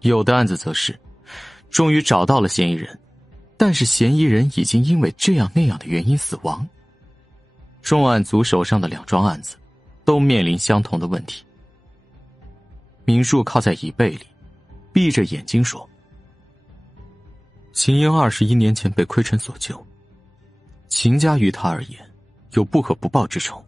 有的案子则是，终于找到了嫌疑人。但是嫌疑人已经因为这样那样的原因死亡。重案组手上的两桩案子，都面临相同的问题。明树靠在椅背里，闭着眼睛说：“秦英二十一年前被亏尘所救，秦家于他而言有不可不报之仇，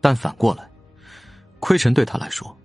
但反过来，亏尘对他来说，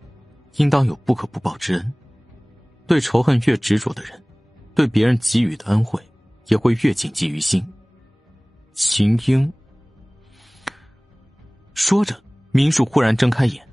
应当有不可不报之恩。对仇恨越执着的人，对别人给予的恩惠。”也会越谨记于心。秦英说着，明树忽然睁开眼。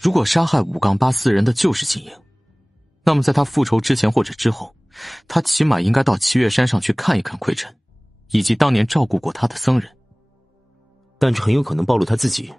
如果杀害武杠八四人的就是秦英，那么在他复仇之前或者之后，他起码应该到七月山上去看一看奎尘，以及当年照顾过他的僧人。但这很有可能暴露他自己。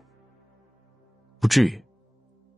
不至于，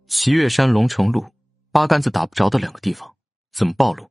七月山、龙城路，八竿子打不着的两个地方，怎么暴露？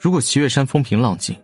如果齐月山风平浪静，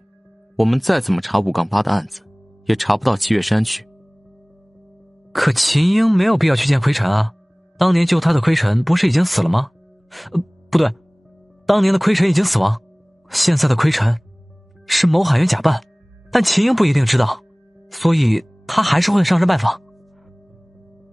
我们再怎么查五杠八的案子，也查不到齐月山去。可秦英没有必要去见奎尘啊，当年救他的奎尘不是已经死了吗？呃，不对，当年的奎尘已经死亡，现在的奎尘是某海员假扮，但秦英不一定知道，所以他还是会上山拜访。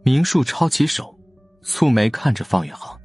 明树抄起手，蹙眉看着方远航，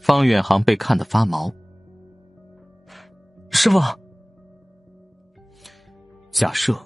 方远航被看得发毛。师傅，假设，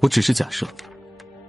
我只是假设。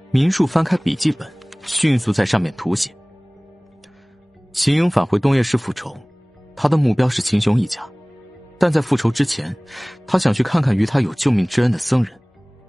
明树翻开笔记本，迅速在上面涂写。秦英返回东岳市复仇，他的目标是秦雄一家，但在复仇之前，他想去看看与他有救命之恩的僧人，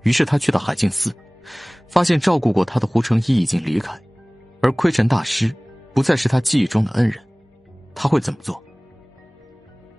于是他去到海静寺，发现照顾过他的胡成一已经离开，而亏尘大师不再是他记忆中的恩人，他会怎么做？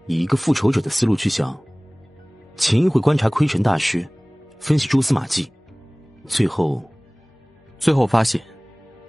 以一个复仇者的思路去想。秦英会观察窥尘大师，分析蛛丝马迹，最后，最后发现，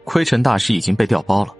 亏尘大师已经被调包了。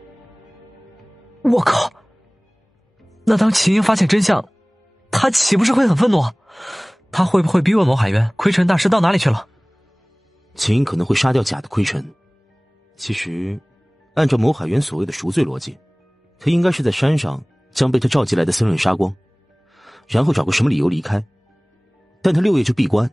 我靠！那当秦英发现真相，他岂不是会很愤怒？他会不会逼问某海渊，亏尘大师到哪里去了？秦英可能会杀掉假的亏尘。其实，按照某海渊所谓的赎罪逻辑，他应该是在山上将被他召集来的僧人杀光，然后找个什么理由离开。但他六月就闭关，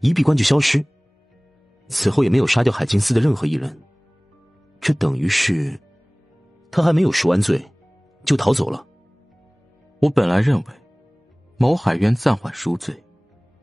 一闭关就消失。此后也没有杀掉海静寺的任何一人，这等于是他还没有赎完罪就逃走了。我本来认为，某海渊暂缓赎罪，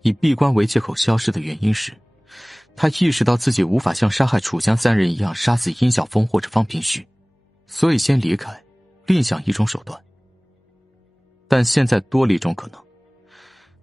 以闭关为借口消失的原因是，他意识到自己无法像杀害楚江三人一样杀死殷晓峰或者方平旭，所以先离开，另想一种手段。但现在多了一种可能。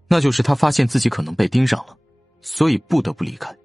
那就是他发现自己可能被盯上了，所以不得不离开。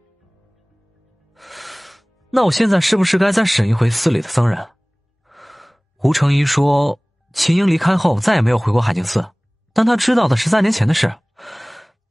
那我现在是不是该再审一回寺里的僧人？吴成一说，秦英离开后再也没有回过海静寺，但他知道的是三年前的事。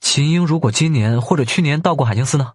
秦英如果今年或者去年到过海静寺呢？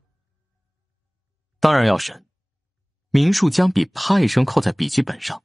当然要审。明树将笔啪一声扣在笔记本上。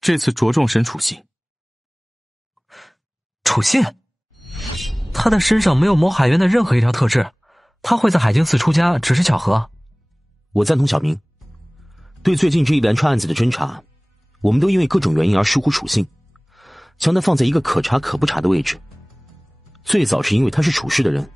这次着重审楚信。楚信，他的身上没有某海渊的任何一条特质，他会在海静寺出家只是巧合。我赞同小明。对最近这一连串案子的侦查，我们都因为各种原因而疏忽楚信，将他放在一个可查可不查的位置。最早是因为他是处事的人，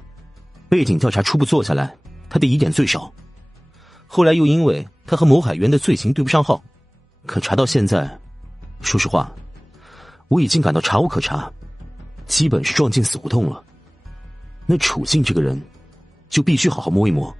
背景调查初步做下来，他的疑点最少。后来又因为他和某海渊的罪行对不上号，可查到现在，说实话，我已经感到查无可查，基本是撞进死胡同了。那楚信这个人，就必须好好摸一摸。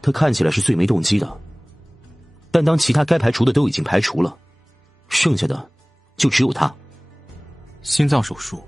他看起来是最没动机的，但当其他该排除的都已经排除了，剩下的就只有他。心脏手术，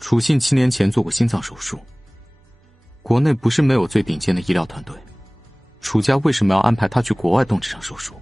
楚信七年前做过心脏手术。国内不是没有最顶尖的医疗团队。楚家为什么要安排他去国外动这场手术？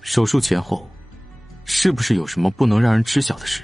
手术前后，是不是有什么不能让人知晓的事？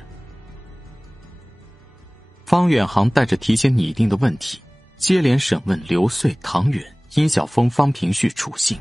方远航带着提前拟定的问题，接连审问刘穗、唐远、殷晓峰、方平旭、楚信，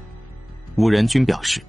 五人均表示，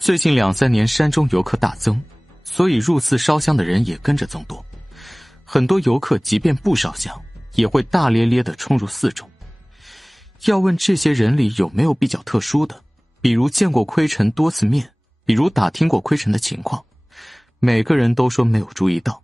最近两三年山中游客大增，所以入寺烧香的人也跟着增多。很多游客即便不烧香，也会大咧咧的冲入寺中。要问这些人里有没有比较特殊的，比如见过亏尘多次面，比如打听过亏尘的情况，每个人都说没有注意到。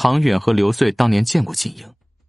唐远和刘穗当年见过金英，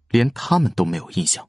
连他们都没有印象。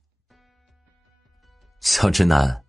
小直男，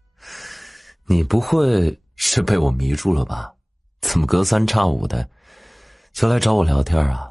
你不会是被我迷住了吧？怎么隔三差五的就来找我聊天啊？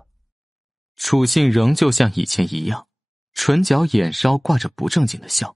楚信仍旧像以前一样，唇角眼梢挂着不正经的笑。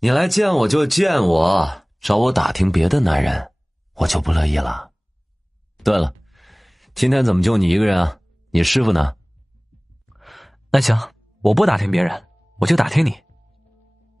你来见我就见我，找我打听别的男人，我就不乐意了。对了，今天怎么就你一个人啊？你师傅呢？那行，我不打听别人，我就打听你。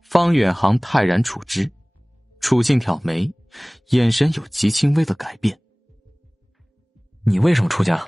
方远航泰然处之，楚信挑眉，眼神有极轻微的改变。你为什么出家？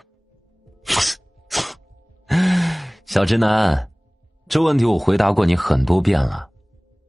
小直男，这问题我回答过你很多遍了。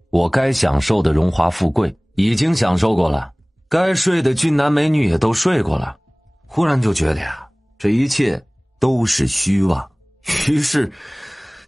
我该享受的荣华富贵已经享受过了，该睡的俊男美女也都睡过了，忽然就觉得呀，这一切都是虚妄，于是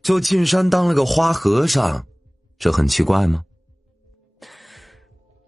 就进山当了个花和尚，这很奇怪吗？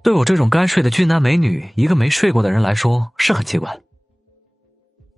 对我这种该睡的俊男美女，一个没睡过的人来说是很奇怪。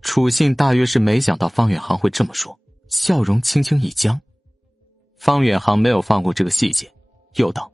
楚信大约是没想到方远航会这么说，笑容轻轻一僵。方远航没有放过这个细节。又道：“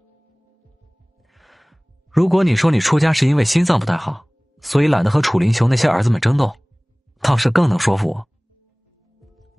如果你说你出家是因为心脏不太好，所以懒得和楚林雄那些儿子们争斗，倒是更能说服我。”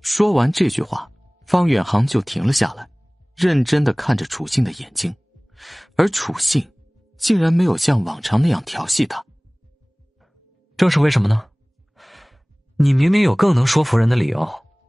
说完这句话，方远航就停了下来，认真的看着楚信的眼睛，而楚信竟然没有像往常那样调戏他。这是为什么呢？你明明有更能说服人的理由，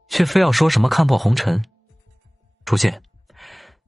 却非要说什么看破红尘。楚信，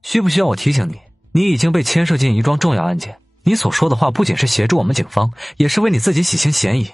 需不需要我提醒你？你已经被牵涉进一桩重要案件，你所说的话不仅是协助我们警方，也是为你自己洗清嫌疑。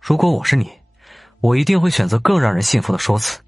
如果我是你，我一定会选择更让人信服的说辞。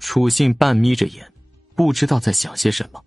楚信半眯着眼，不知道在想些什么。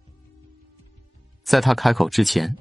在他开口之前，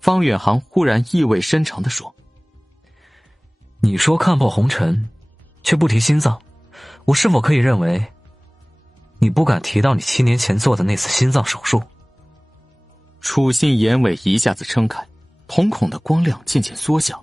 方远航忽然意味深长的说：“你说看破红尘，却不提心脏，我是否可以认为，你不敢提到你七年前做的那次心脏手术？”楚信眼尾一下子撑开，瞳孔的光亮渐渐缩小。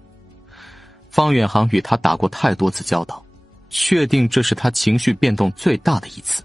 方远航与他打过太多次交道，确定这是他情绪变动最大的一次。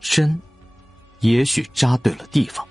针，也许扎对了地方。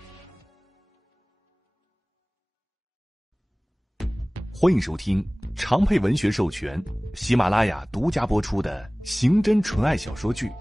欢迎收听长配文学授权、喜马拉雅独家播出的刑侦纯爱小说剧《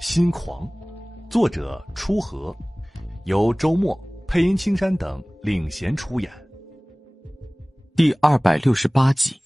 心狂》，作者初和，由周末。配音：青山等领衔出演。第二百六十八集。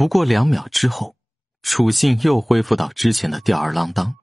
不过两秒之后，楚信又恢复到之前的吊儿郎当。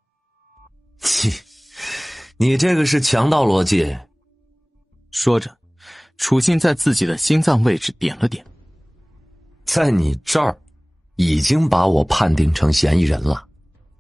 切，你这个是强盗逻辑。说着，楚信在自己的心脏位置点了点。在你这儿，已经把我判定成嫌疑人了。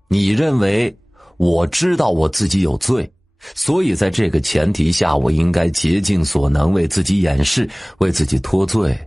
你认为我知道我自己有罪，所以在这个前提下，我应该竭尽所能为自己掩饰，为自己脱罪。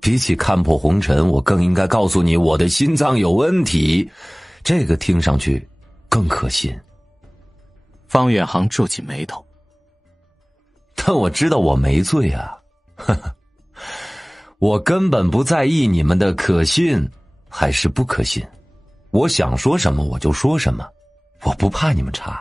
比起看破红尘，我更应该告诉你我的心脏有问题，这个听上去更可信。方远航皱起眉头，但我知道我没罪啊，呵 呵我根本不在意你们的可信还是不可信，我想说什么我就说什么，我不怕你们查，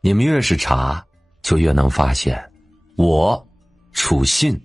你们越是查，就越能发现，我楚信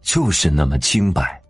就是那么清白。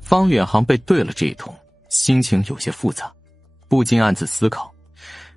方远航被对了这一通，心情有些复杂，不禁暗自思考：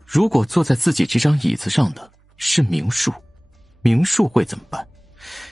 如果坐在自己这张椅子上的是明树，明树会怎么办？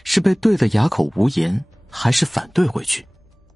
是被对的哑口无言，还是反对回去，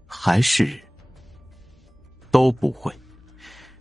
还是都不会？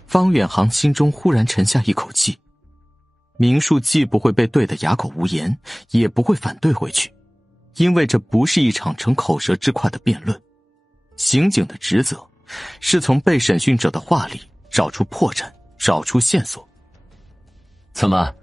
方远航心中忽然沉下一口气：明树既不会被对的哑口无言，也不会反对回去，因为这不是一场成口舌之快的辩论。刑警的职责，是从被审讯者的话里找出破绽，找出线索。怎么，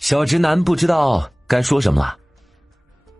小直男不知道该说什么了？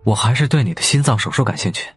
我还是对你的心脏手术感兴趣。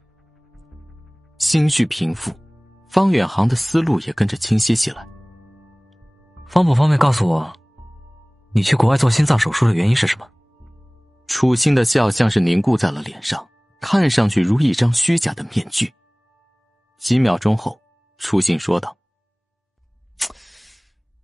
心绪平复，方远航的思路也跟着清晰起来。方不方便告诉我，你去国外做心脏手术的原因是什么？楚心的笑像是凝固在了脸上，看上去如一张虚假的面具。几秒钟后，楚信说道：“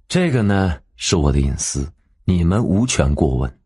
这个呢是我的隐私，你们无权过问。”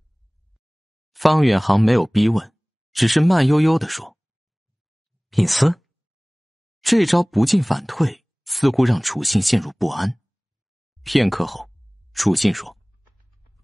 方远航没有逼问，只是慢悠悠的说：“隐私。”这招不进反退，似乎让楚信陷入不安。片刻后，楚信说：“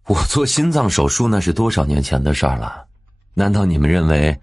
我做心脏手术那是多少年前的事儿了？难道你们认为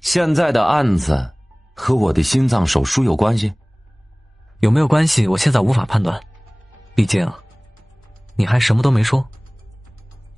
现在的案子？”和我的心脏手术有关系？有没有关系？我现在无法判断，毕竟你还什么都没说。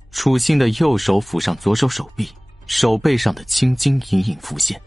楚信的右手抚上左手手臂，手背上的青筋隐隐浮现。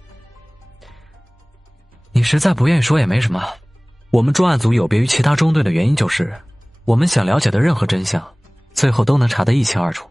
你实在不愿意说也没什么。我们专案组有别于其他中队的原因就是，我们想了解的任何真相，最后都能查得一清二楚。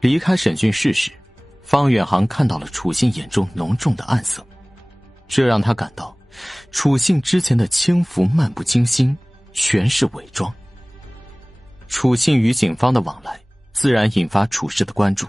离开审讯室时。方远航看到了楚信眼中浓重的暗色，这让他感到，楚信之前的轻浮漫不经心全是伪装。楚信与警方的往来自然引发楚氏的关注，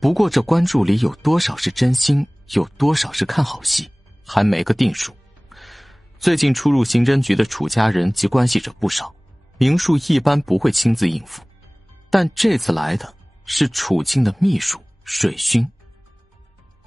不过这关注里有多少是真心，有多少是看好戏，还没个定数。最近出入刑侦局的楚家人及关系者不少，明树一般不会亲自应付，但这次来的是楚静的秘书。水勋，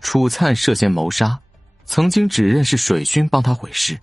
楚灿涉嫌谋杀，曾经指认是水勋帮他毁尸，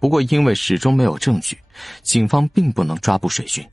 不过因为始终没有证据，警方并不能抓捕水勋。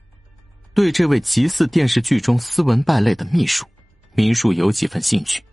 对这位极似电视剧中斯文败类的秘书，明树有几分兴趣。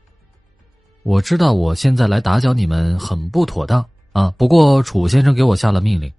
我知道我现在来打搅你们很不妥当啊，不过楚先生给我下了命令，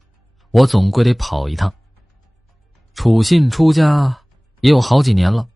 我总归得跑一趟。楚信出家也有好几年了。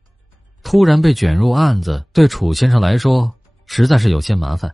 突然被卷入案子，对楚先生来说实在是有些麻烦。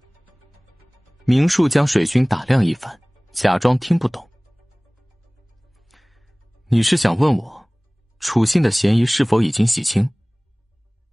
明树将水军打量一番，假装听不懂。你是想问我，楚信的嫌疑是否已经洗清？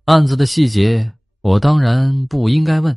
案子的细节我当然不应该问，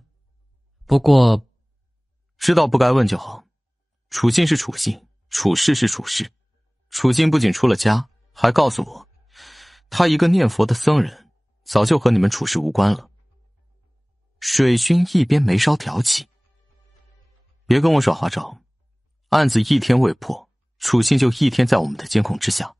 不过知道不该问就好。楚信是楚信，楚氏是楚氏。楚信不仅出了家，还告诉我，他一个念佛的僧人。早就和你们处事无关了。水勋一边眉梢挑起，别跟我耍花招，案子一天未破，楚信就一天在我们的监控之下。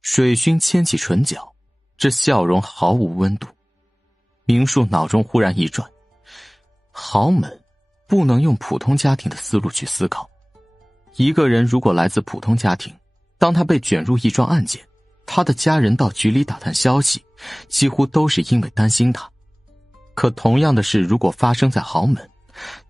水勋牵起唇角，这笑容毫无温度。明树脑中忽然一转，豪门不能用普通家庭的思路去思考。一个人如果来自普通家庭，当他被卷入一桩案件。他的家人到局里打探消息，几乎都是因为担心他。可同样的事，如果发生在豪门，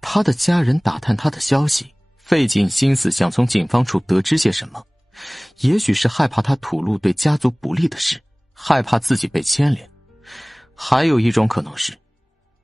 他的家人打探他的消息，费尽心思想从警方处得知些什么，也许是害怕他吐露对家族不利的事，害怕自己被牵连；还有一种可能是，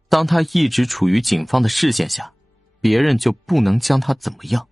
当他一直处于警方的视线下，别人就不能将他怎么样。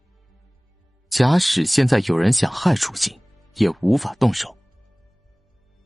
假使现在有人想害楚心，也无法动手。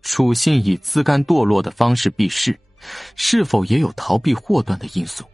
楚信以自甘堕落的方式避世，是否也有逃避祸端的因素？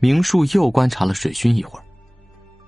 明树又观察了水勋一会儿，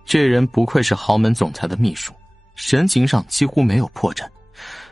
这人不愧是豪门总裁的秘书，神情上几乎没有破绽，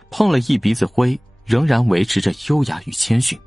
碰了一鼻子灰，仍然维持着优雅与谦逊。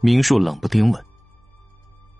明树冷不丁问：“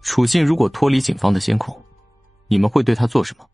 楚信如果脱离警方的监控，你们会对他做什么？”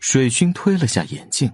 水勋推了下眼镜。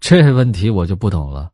这问题我就不懂了。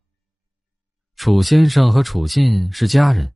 楚先生和楚信是家人，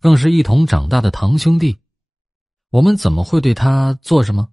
更是一同长大的堂兄弟，我们怎么会对他做什么？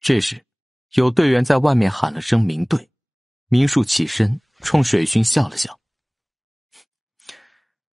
这时，有队员在外面喊了声“明队”，明树起身冲水勋笑了笑：“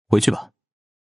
回去吧，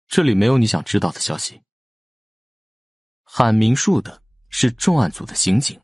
这里没有你想知道的消息。”喊明树的是重案组的刑警，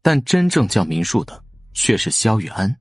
但真正叫明树的却是肖雨安。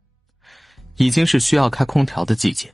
已经是需要开空调的季节，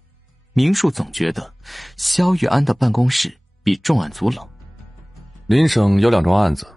明树总觉得肖玉安的办公室比重案组冷。林省有两桩案子。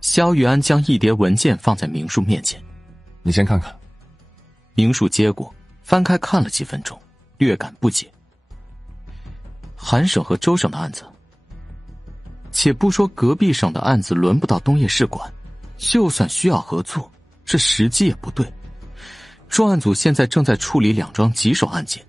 肖玉安将一叠文件放在明树面前，你先看看。明树接过，翻开看了几分钟，略感不解。韩省和周省的案子，且不说隔壁省的案子轮不到东叶市管，就算需要合作，这时机也不对。重案组现在正在处理两桩棘手案件，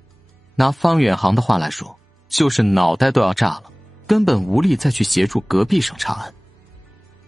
拿方远航的话来说，就是脑袋都要炸了，根本无力再去协助隔壁省查案。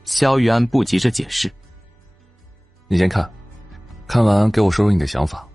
肖玉安不急着解释：“你先看，看完给我说说你的想法。”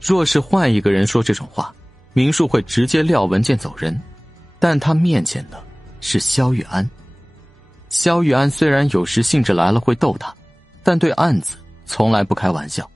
若是换一个人说这种话，明树会直接撂文件走人，但他面前的是肖玉安。肖玉安虽然有时兴致来了会逗他，但对案子从来不开玩笑。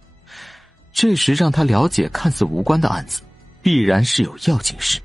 这时让他了解看似无关的案子，必然是有要紧事。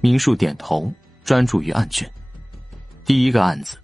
明树点头，专注于案卷。第一个案子，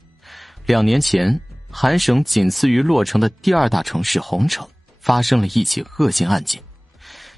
两年前，韩省仅次于洛城的第二大城市洪城发生了一起恶性案件，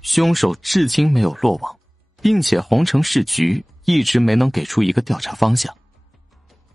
凶手至今没有落网，并且洪城市局一直没能给出一个调查方向。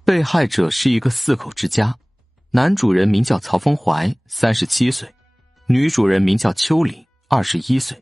被害者是一个四口之家，男主人名叫曹峰怀，三十七岁。女主人名叫秋玲，二十一岁，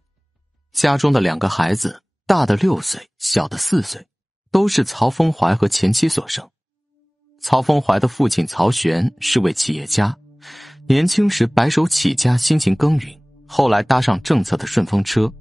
家中的两个孩子，大的六岁，小的四岁，都是曹峰怀和前妻所生。曹峰怀的父亲曹玄是位企业家，年轻时白手起家，辛勤耕耘，后来搭上政策的顺风车，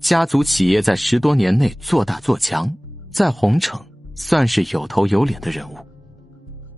家族企业在十多年内做大做强，在洪城算是有头有脸的人物。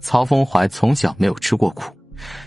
曹峰怀从小没有吃过苦，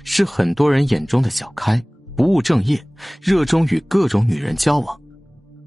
是很多人眼中的小开。不务正业，热衷与各种女人交往。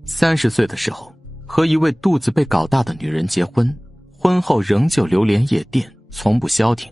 三十岁的时候，和一位肚子被搞大的女人结婚，婚后仍旧流连夜店，从不消停。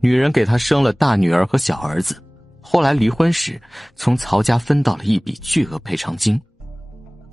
女人给他生了大女儿和小儿子，后来离婚时，从曹家分到了一笔巨额赔偿金。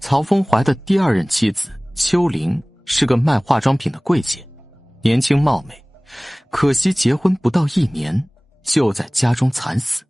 曹峰怀的第二任妻子秋玲是个卖化妆品的柜姐，年轻貌美，可惜结婚不到一年，就在家中惨死。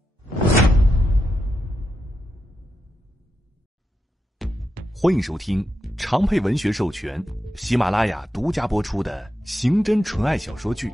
欢迎收听长配文学授权、喜马拉雅独家播出的刑侦纯爱小说剧《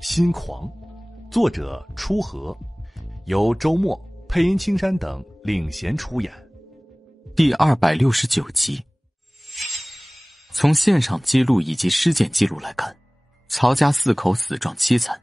心狂》，作者初和，由周末配音青山等领衔出演。第二百六十九集。从现场记录以及尸检记录来看，曹家四口死状凄惨。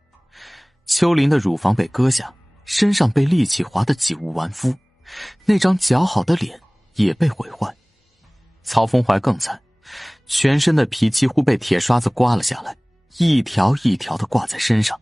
秋林的乳房被割下，身上被利器划得体无完肤，那张姣好的脸也被毁坏。曹峰怀更惨，全身的皮几乎被铁刷子刮了下来，一条一条的挂在身上。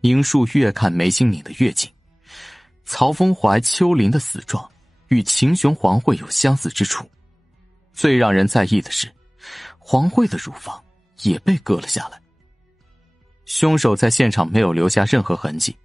宁树越看眉心拧得越紧，曹峰怀、秋林的死状与秦雄、黄慧有相似之处。最让人在意的是，黄慧的乳房也被割了下来。凶手在现场没有留下任何痕迹，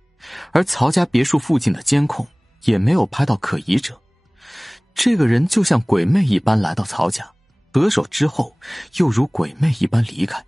而曹家别墅附近的监控也没有拍到可疑者。这个人就像鬼魅一般来到曹家，得手之后又如鬼魅一般离开。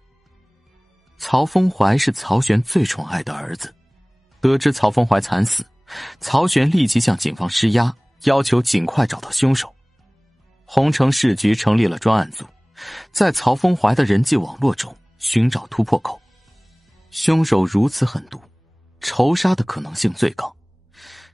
曹峰怀是曹玄最宠爱的儿子，得知曹峰怀惨死，曹玄立即向警方施压，要求尽快找到凶手。洪城市局成立了专案组，在曹风怀的人际网络中寻找突破口。凶手如此狠毒，仇杀的可能性最高，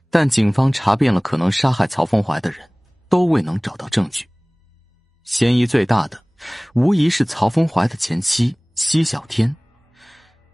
但警方查遍了可能杀害曹风怀的人，都未能找到证据。嫌疑最大的，无疑是曹风怀的前妻奚小天。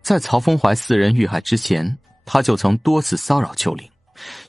在曹风怀四人遇害之前，他就曾多次骚扰秋玲，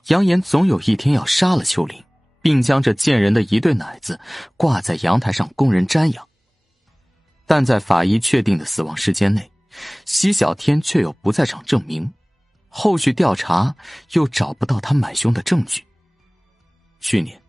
扬言总有一天要杀了秋玲，并将这贱人的一对奶子挂在阳台上供人瞻仰。但在法医确定的死亡时间内，奚小天却有不在场证明，后续调查又找不到他买凶的证据。去年，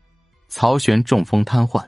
曹玄中风瘫痪。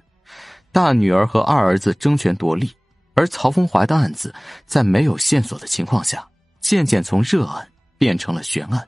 大女儿和二儿子争权夺利，而曹风怀的案子在没有线索的情况下，渐渐从热案变成了悬案。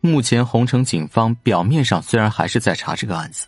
目前，洪城警方表面上虽然还是在查这个案子，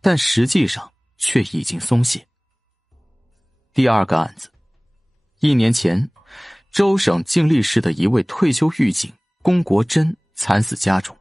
但实际上却已经松懈。第二个案子，一年前，周省静力市的一位退休狱警龚国珍惨死家中，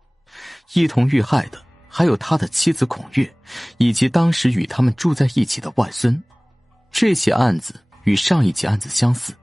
一同遇害的。还有他的妻子孔月，以及当时与他们住在一起的外孙。这起案子与上一起案子相似，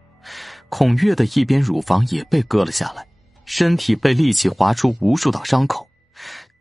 孔月的一边乳房也被割了下来，身体被利器划出无数道伤口，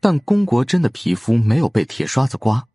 但龚国珍的皮肤没有被铁刷子刮，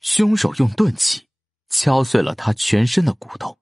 凶手用钝器敲碎了他全身的骨头。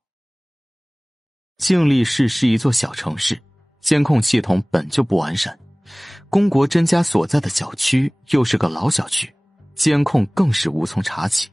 静力市是一座小城市，监控系统本就不完善。龚国珍家所在的小区又是个老小区，监控更是无从查起。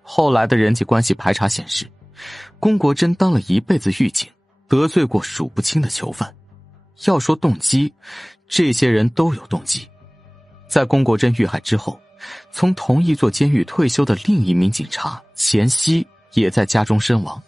后来的人际关系排查显示，龚国珍当了一辈子狱警，得罪过数不清的囚犯。要说动机，这些人都有动机。在龚国珍遇害之后，从同一座监狱退休的另一名警察钱曦也在家中身亡。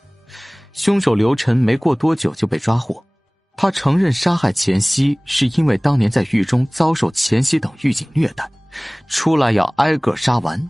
凶手刘晨没过多久就被抓获。他承认杀害钱曦是因为当年在狱中遭受钱曦等狱警虐待，出来要挨个杀完，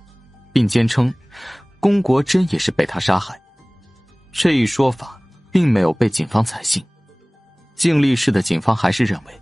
并坚称龚国珍也是被他杀害。这一说法并没有被警方采信。静力市的警方还是认为，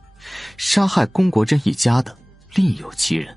杀害龚国珍一家的另有其人。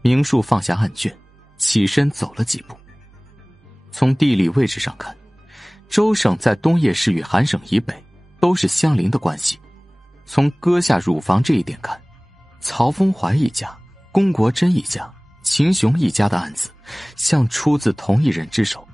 明树放下案卷，起身走了几步。从地理位置上看，周省在东叶市与韩省以北。都是相邻的关系。从割下乳房这一点看，曹风怀一家、龚国珍一家、秦雄一家的案子像出自同一人之手，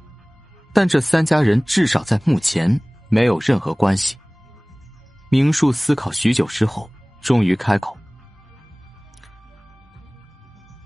但这三家人至少在目前没有任何关系。明树思考许久之后，终于开口：“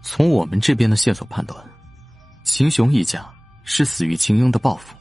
从我们这边的线索判断，秦雄一家是死于秦英的报复。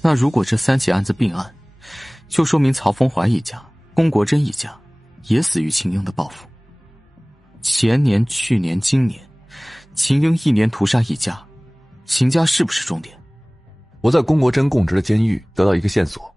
那如果这三起案子并案？”就说明曹风怀一家、龚国珍一家也死于秦英的报复。前年、去年、今年，秦英一年屠杀一家，秦家是不是重点？我在龚国珍供职的监狱得到一个线索：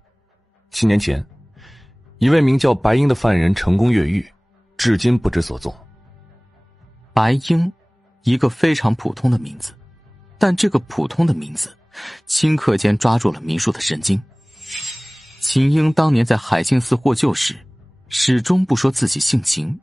七年前，一位名叫白英的犯人成功越狱，至今不知所踪。白英，一个非常普通的名字，但这个普通的名字，顷刻间抓住了民叔的神经。秦英当年在海静寺获救时，始终不说自己姓秦，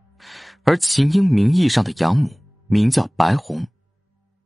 而秦英名义上的养母名叫白红。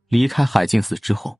离开海静寺之后，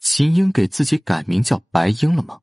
秦英给自己改名叫白英了吗？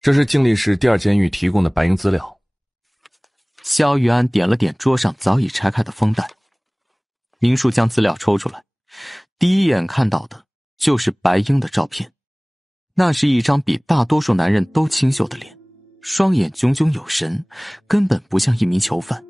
这是静力市第二监狱提供的白英资料。肖玉安点了点桌上早已拆开的封袋，明叔将资料抽出来，第一眼看到的就是白英的照片。那是一张比大多数男人都清秀的脸，双眼炯炯有神，根本不像一名囚犯。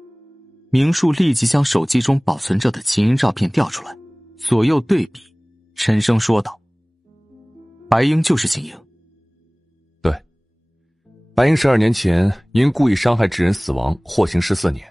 明树立即将手机中保存着的秦英照片调出来，左右对比，沉声说道：“白英就是秦英。”对，白英十二年前因故意伤害致人死亡，获刑十四年。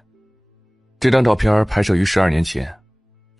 这张照片拍摄于十二年前，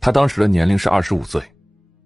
他当时的年龄是二十五岁，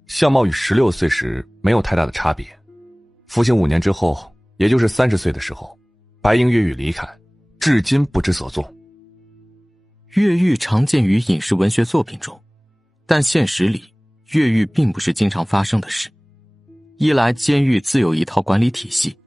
相貌与十六岁时没有太大的差别。服刑五年之后，也就是三十岁的时候，白英越狱离开，至今不知所踪。越狱常见于影视文学作品中，但现实里越狱并不是经常发生的事。一来，监狱自有一套管理体系，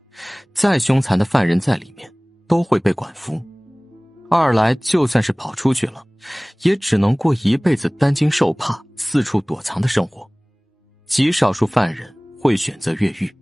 再凶残的犯人在里面都会被管服；二来，就算是跑出去了，也只能过一辈子担惊受怕、四处躲藏的生活，极少数犯人。会选择越狱。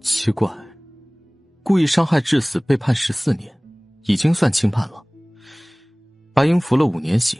奇怪，故意伤害致死被判十四年，已经算轻判了。白英服了五年刑，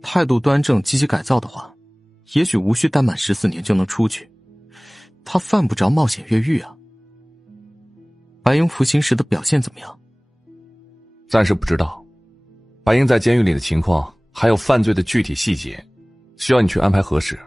态度端正、积极改造的话，也许无需待满十四年就能出去。他犯不着冒险越狱啊。白英服刑时的表现怎么样？暂时不知道。白英在监狱里的情况，还有犯罪的具体细节，需要你去安排核实。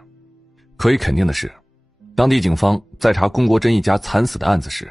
可以肯定的是，当地警方在查龚国珍一家惨死的案子时，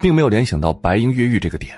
并没有联想到白英越狱这个点。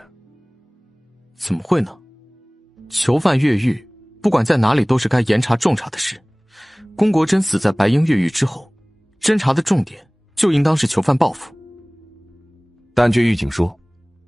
怎么会呢？囚犯越狱，不管在哪里都是该严查重查的事。龚国珍死在白英越狱之后，侦查的重点就应当是囚犯报复。但据狱警说，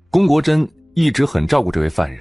龚国珍一直很照顾这位犯人，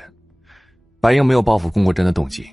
白英没有报复龚国珍的动机。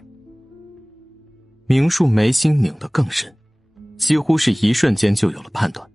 明树眉心拧得更深，几乎是一瞬间就有了判断。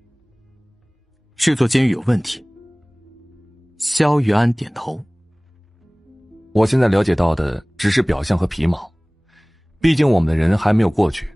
这座监狱有问题。萧玉安点头。我现在了解到的只是表象和皮毛，毕竟我们的人还没有过去。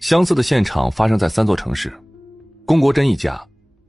相似的现场发生在三座城市，龚国珍一家、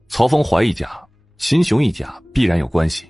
曹峰怀一家、秦雄一家必然有关系。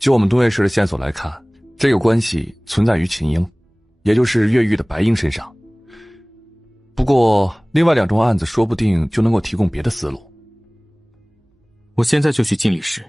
就我们东岳市的线索来看，这个关系存在于秦英，也就是越狱的白英身上。不过，另外两桩案子说不定就能够提供别的思路。我现在就去尽力室，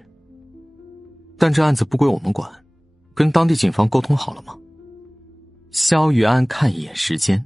但这案子不归我们管。跟当地警方沟通好了吗？肖玉安看一眼时间，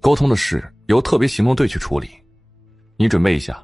沟通的事由特别行动队去处理，你准备一下，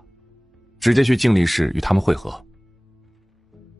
直接去静力室与他们会合。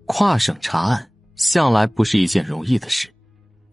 跨省查案向来不是一件容易的事，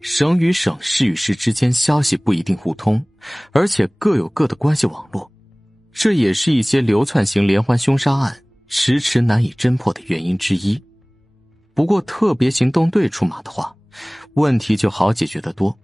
省与省、市与市之间消息不一定互通，而且各有各的关系网络，这也是一些流窜型连环凶杀案迟迟难以侦破的原因之一。不过，特别行动队出马的话，问题就好解决得多。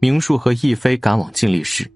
明树和逸飞赶往静力市，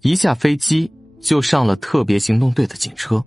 一下飞机就上了特别行动队的警车。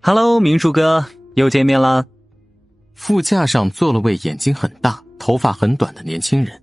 Hello，明树哥，又见面了。副驾上坐了位眼睛很大、头发很短的年轻人，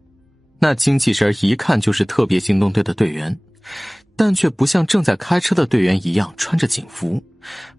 那精气神一看就是特别行动队的队员，但却不像正在开车的队员一样穿着警服，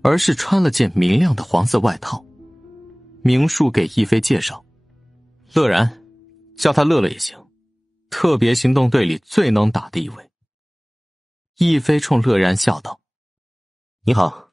而是穿了件明亮的黄色外套。明树给易飞介绍：“乐然，叫他乐乐也行，特别行动队里最能打的一位。”易飞冲乐然笑道：“你好。”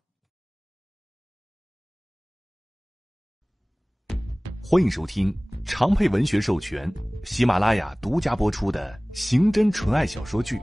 欢迎收听长配文学授权、喜马拉雅独家播出的刑侦纯爱小说剧《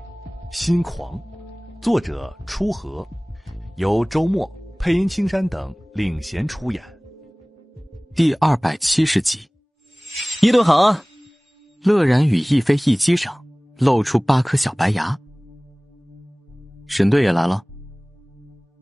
心狂》，作者初和，由周末、配音青山等领衔出演。第二百七十集，一顿好啊！乐然与一飞一击上，露出八颗小白牙。沈队也来了，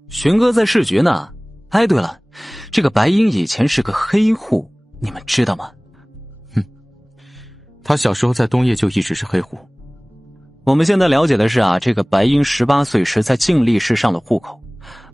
玄哥在市局呢。哎，对了，这个白英以前是个黑户，你们知道吗？哼，他小时候在东叶就一直是黑户。我们现在了解的是啊，这个白英十八岁时在静力市上了户口，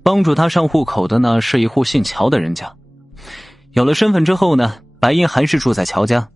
帮助他上户口的呢是一户姓乔的人家。有了身份之后呢，白英还是住在乔家，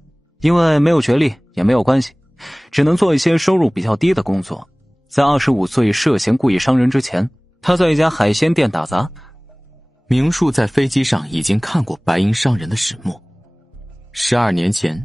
因为没有学历也没有关系，只能做一些收入比较低的工作。在二十五岁涉嫌故意伤人之前，他在一家海鲜店打杂。明树在飞机上已经看过白英伤人的始末。十二年前，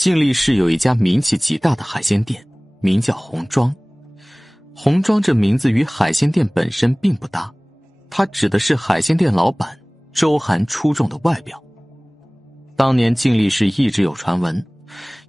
静力市有一家名气极大的海鲜店，名叫红庄。红庄这名字与海鲜店本身并不搭，它指的是海鲜店老板。周涵出众的外表。当年静力市一直有传闻，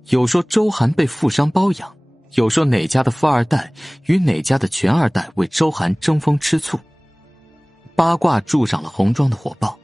有说周涵被富商包养，有说哪家的富二代与哪家的权二代为周涵争风吃醋。八卦助长了红庄的火爆。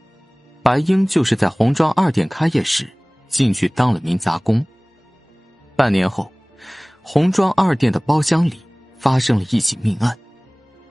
白英就是在红庄二店开业时进去当了名杂工。半年后，红庄二店的包厢里发生了一起命案，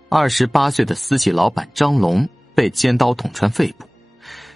二十八岁的私企老板张龙被尖刀捅穿肺部。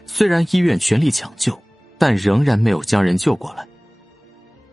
虽然医院全力抢救，但仍然没有将人救过来。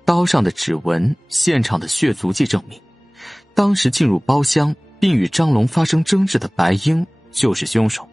刀上的指纹、现场的血足迹证明，当时进入包厢并与张龙发生争执的白英就是凶手。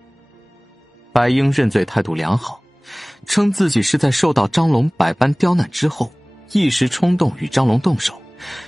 白英认罪态度良好，称自己是在受到张龙百般刁难之后，一时冲动与张龙动手，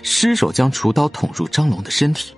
失手将厨刀捅入张龙的身体。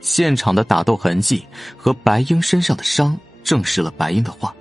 现场的打斗痕迹和白英身上的伤证实了白英的话。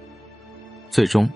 最终，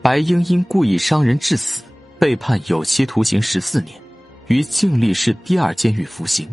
白英因故意伤人致死，被判有期徒刑十四年，于静力市第二监狱服刑。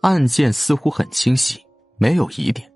案件似乎很清晰，没有疑点，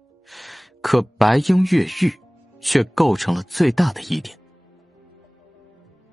可白英越狱却构成了最大的疑点。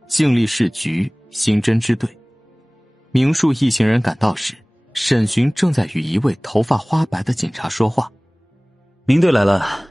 静力市局刑侦支队，明树一行人赶到时，沈寻正在与一位头发花白的警察说话。明队来了。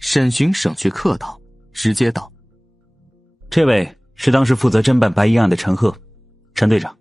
沈寻省去客套，直接道：“这位是当时负责侦办白鹰案的陈赫，陈队长。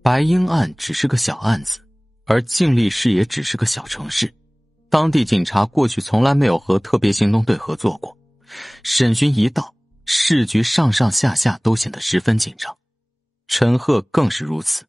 白鹰案只是个小案子，而静力市也只是个小城市，当地警察过去从来没有和特别行动队合作过。沈寻一到。”市局上上下下都显得十分紧张，陈赫更是如此。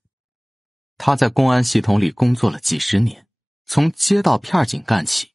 他在公安系统里工作了几十年，从街道片警干起，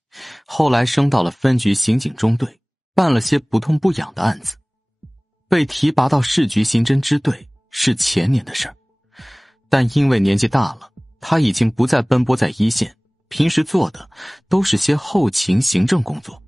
后来升到了分局刑警中队，办了些不痛不痒的案子。被提拔到市局刑侦支队是前年的事儿，但因为年纪大了，他已经不再奔波在一线，平时做的都是些后勤行政工作。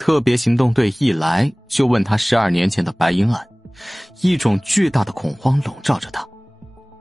特别行动队一来就问他十二年前的白鹰案，一种巨大的恐慌笼罩着他。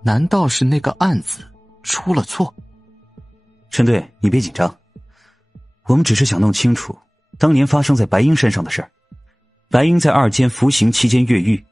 难道是那个案子出了错？陈队，你别紧张，我们只是想弄清楚当年发生在白英身上的事儿。白英在二监服刑期间越狱，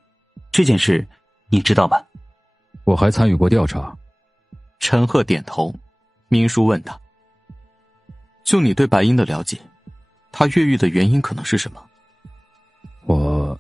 这件事你知道吧？我还参与过调查。陈赫点头。明叔问他：“就你对白英的了解？”他越狱的原因可能是什么？我，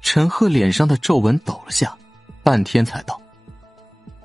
陈赫脸上的皱纹抖了下，半天才道：“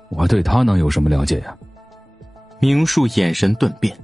我对他能有什么了解呀？”明树眼神顿变，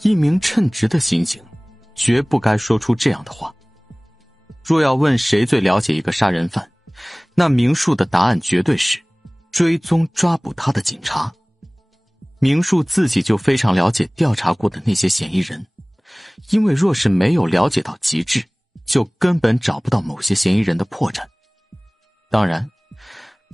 一名称职的刑警，绝不该说出这样的话。若要问谁最了解一个杀人犯，那明树的答案绝对是追踪抓捕他的警察。明树自己就非常了解调查过的那些嫌疑人。因为若是没有了解到极致，就根本找不到某些嫌疑人的破绽。当然，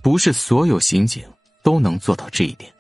不是所有刑警都能做到这一点。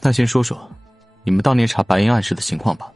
那先说说你们当年查白银案时的情况吧。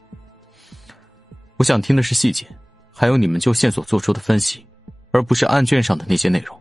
我想听的是细节，还有你们就线索做出的分析，而不是案卷上的那些内容。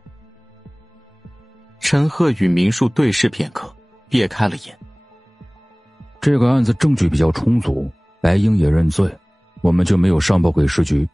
陈赫与明树对视片刻，别开了眼。这个案子证据比较充足，白英也认罪，我们就没有上报给市局。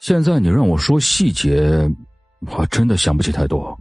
现在你让我说细节，我真的想不起太多，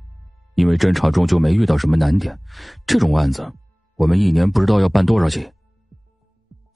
因为侦查中就没遇到什么难点。这种案子，我们一年不知道要办多少起。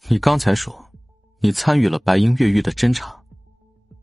你刚才说，你参与了白英越狱的侦查，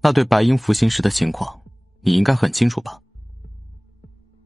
那对白英服刑时的情况，你应该很清楚吧？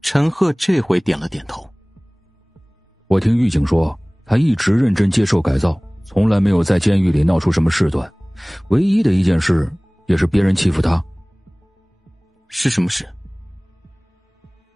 陈赫这回点了点头。我听狱警说。他一直认真接受改造，从来没有在监狱里闹出什么事端。唯一的一件事，也是别人欺负他。是什么事？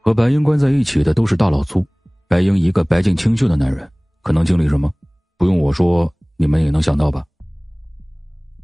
和白英关在一起的都是大老粗，白英一个白净清秀的男人，可能经历什么？不用我说，你们也能想到吧？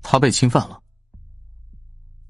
他被侵犯了？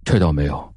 这倒没有，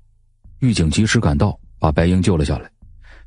狱警及时赶到，把白英救了下来。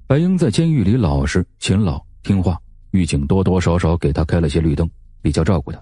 白英在监狱里老实、勤劳、听话。狱警多多少少给他开了些绿灯，比较照顾他。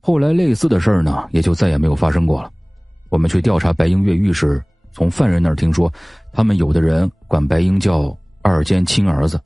后来类似的事儿呢，也就再也没有发生过了。我们去调查白英越狱时，从犯人那儿听说，他们有的人管白英叫二监亲儿子。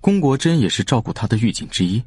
龚国珍也是照顾他的狱警之一。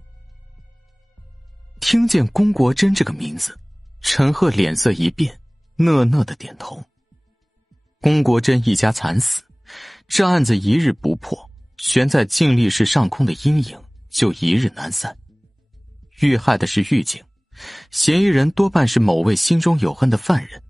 听见龚国珍这个名字，陈赫脸色一变，讷讷的点头。龚国珍一家惨死，这案子一日不破。悬在静力室上空的阴影就一日难散。遇害的是狱警，嫌疑人多半是某位心中有恨的犯人。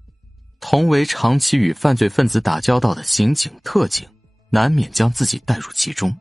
同为长期与犯罪分子打交道的刑警、特警，难免将自己带入其中。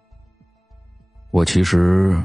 我其实……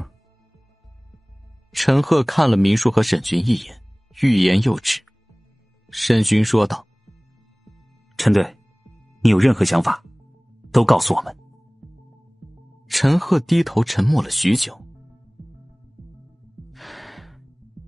陈赫看了明叔和沈巡一眼，欲言又止。沈巡说道：“陈队，你有任何想法，都告诉我们。”陈赫低头沉默了许久。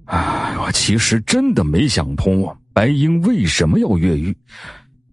哎，我其实真的没想通，白英为什么要越狱？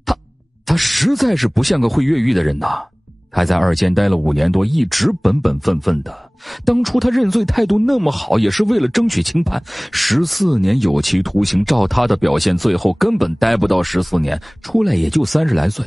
他，他实在是不像个会越狱的人呐。他在二监待了五年多，一直本本分分的。当初他认罪态度那么好，也是为了争取轻判。十四年有期徒刑，照他的表现，最后根本待不到十四年，出来也就三十来岁，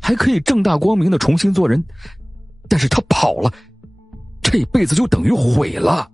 还可以正大光明的重新做人。但是他跑了，这辈子就等于毁了。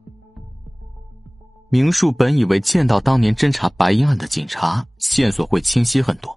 明树本以为见到当年侦查白银案的警察，线索会清晰很多，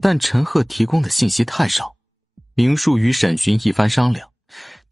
但陈赫提供的信息太少。明树与沈寻一番商量。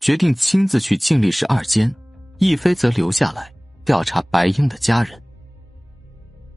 决定亲自去静力市二监，亦飞则留下来调查白英的家人。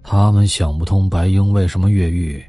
他们想不通白英为什么越狱，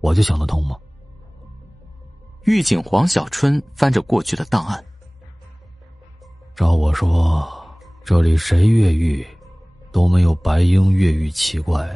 我就想得通吗？狱警黄小春翻着过去的档案。照我说，这里谁越狱，都没有白英越狱奇怪。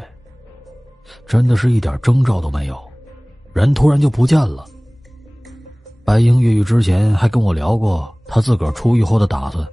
真的是一点征兆都没有，人突然就不见了。白英越狱之前还跟我聊过。他自个儿出狱后的打算，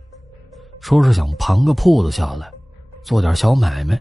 说是想盘个铺子下来，做点小买卖。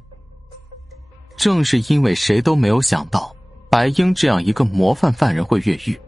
正是因为谁都没有想到白英这样一个模范犯人会越狱，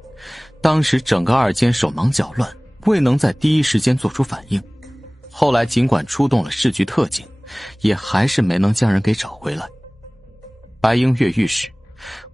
当时整个二监手忙脚乱，未能在第一时间做出反应。后来尽管出动了市局特警，也还是没能将人给找回来。白英越狱时，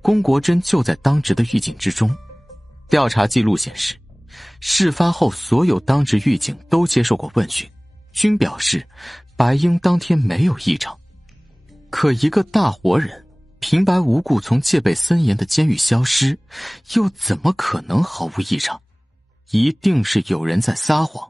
龚国珍就在当值的狱警之中。调查记录显示。事发后，所有当值狱警都接受过问询，均表示白英当天没有异常。可一个大活人平白无故从戒备森严的监狱消失，又怎么可能毫无异常？一定是有人在撒谎。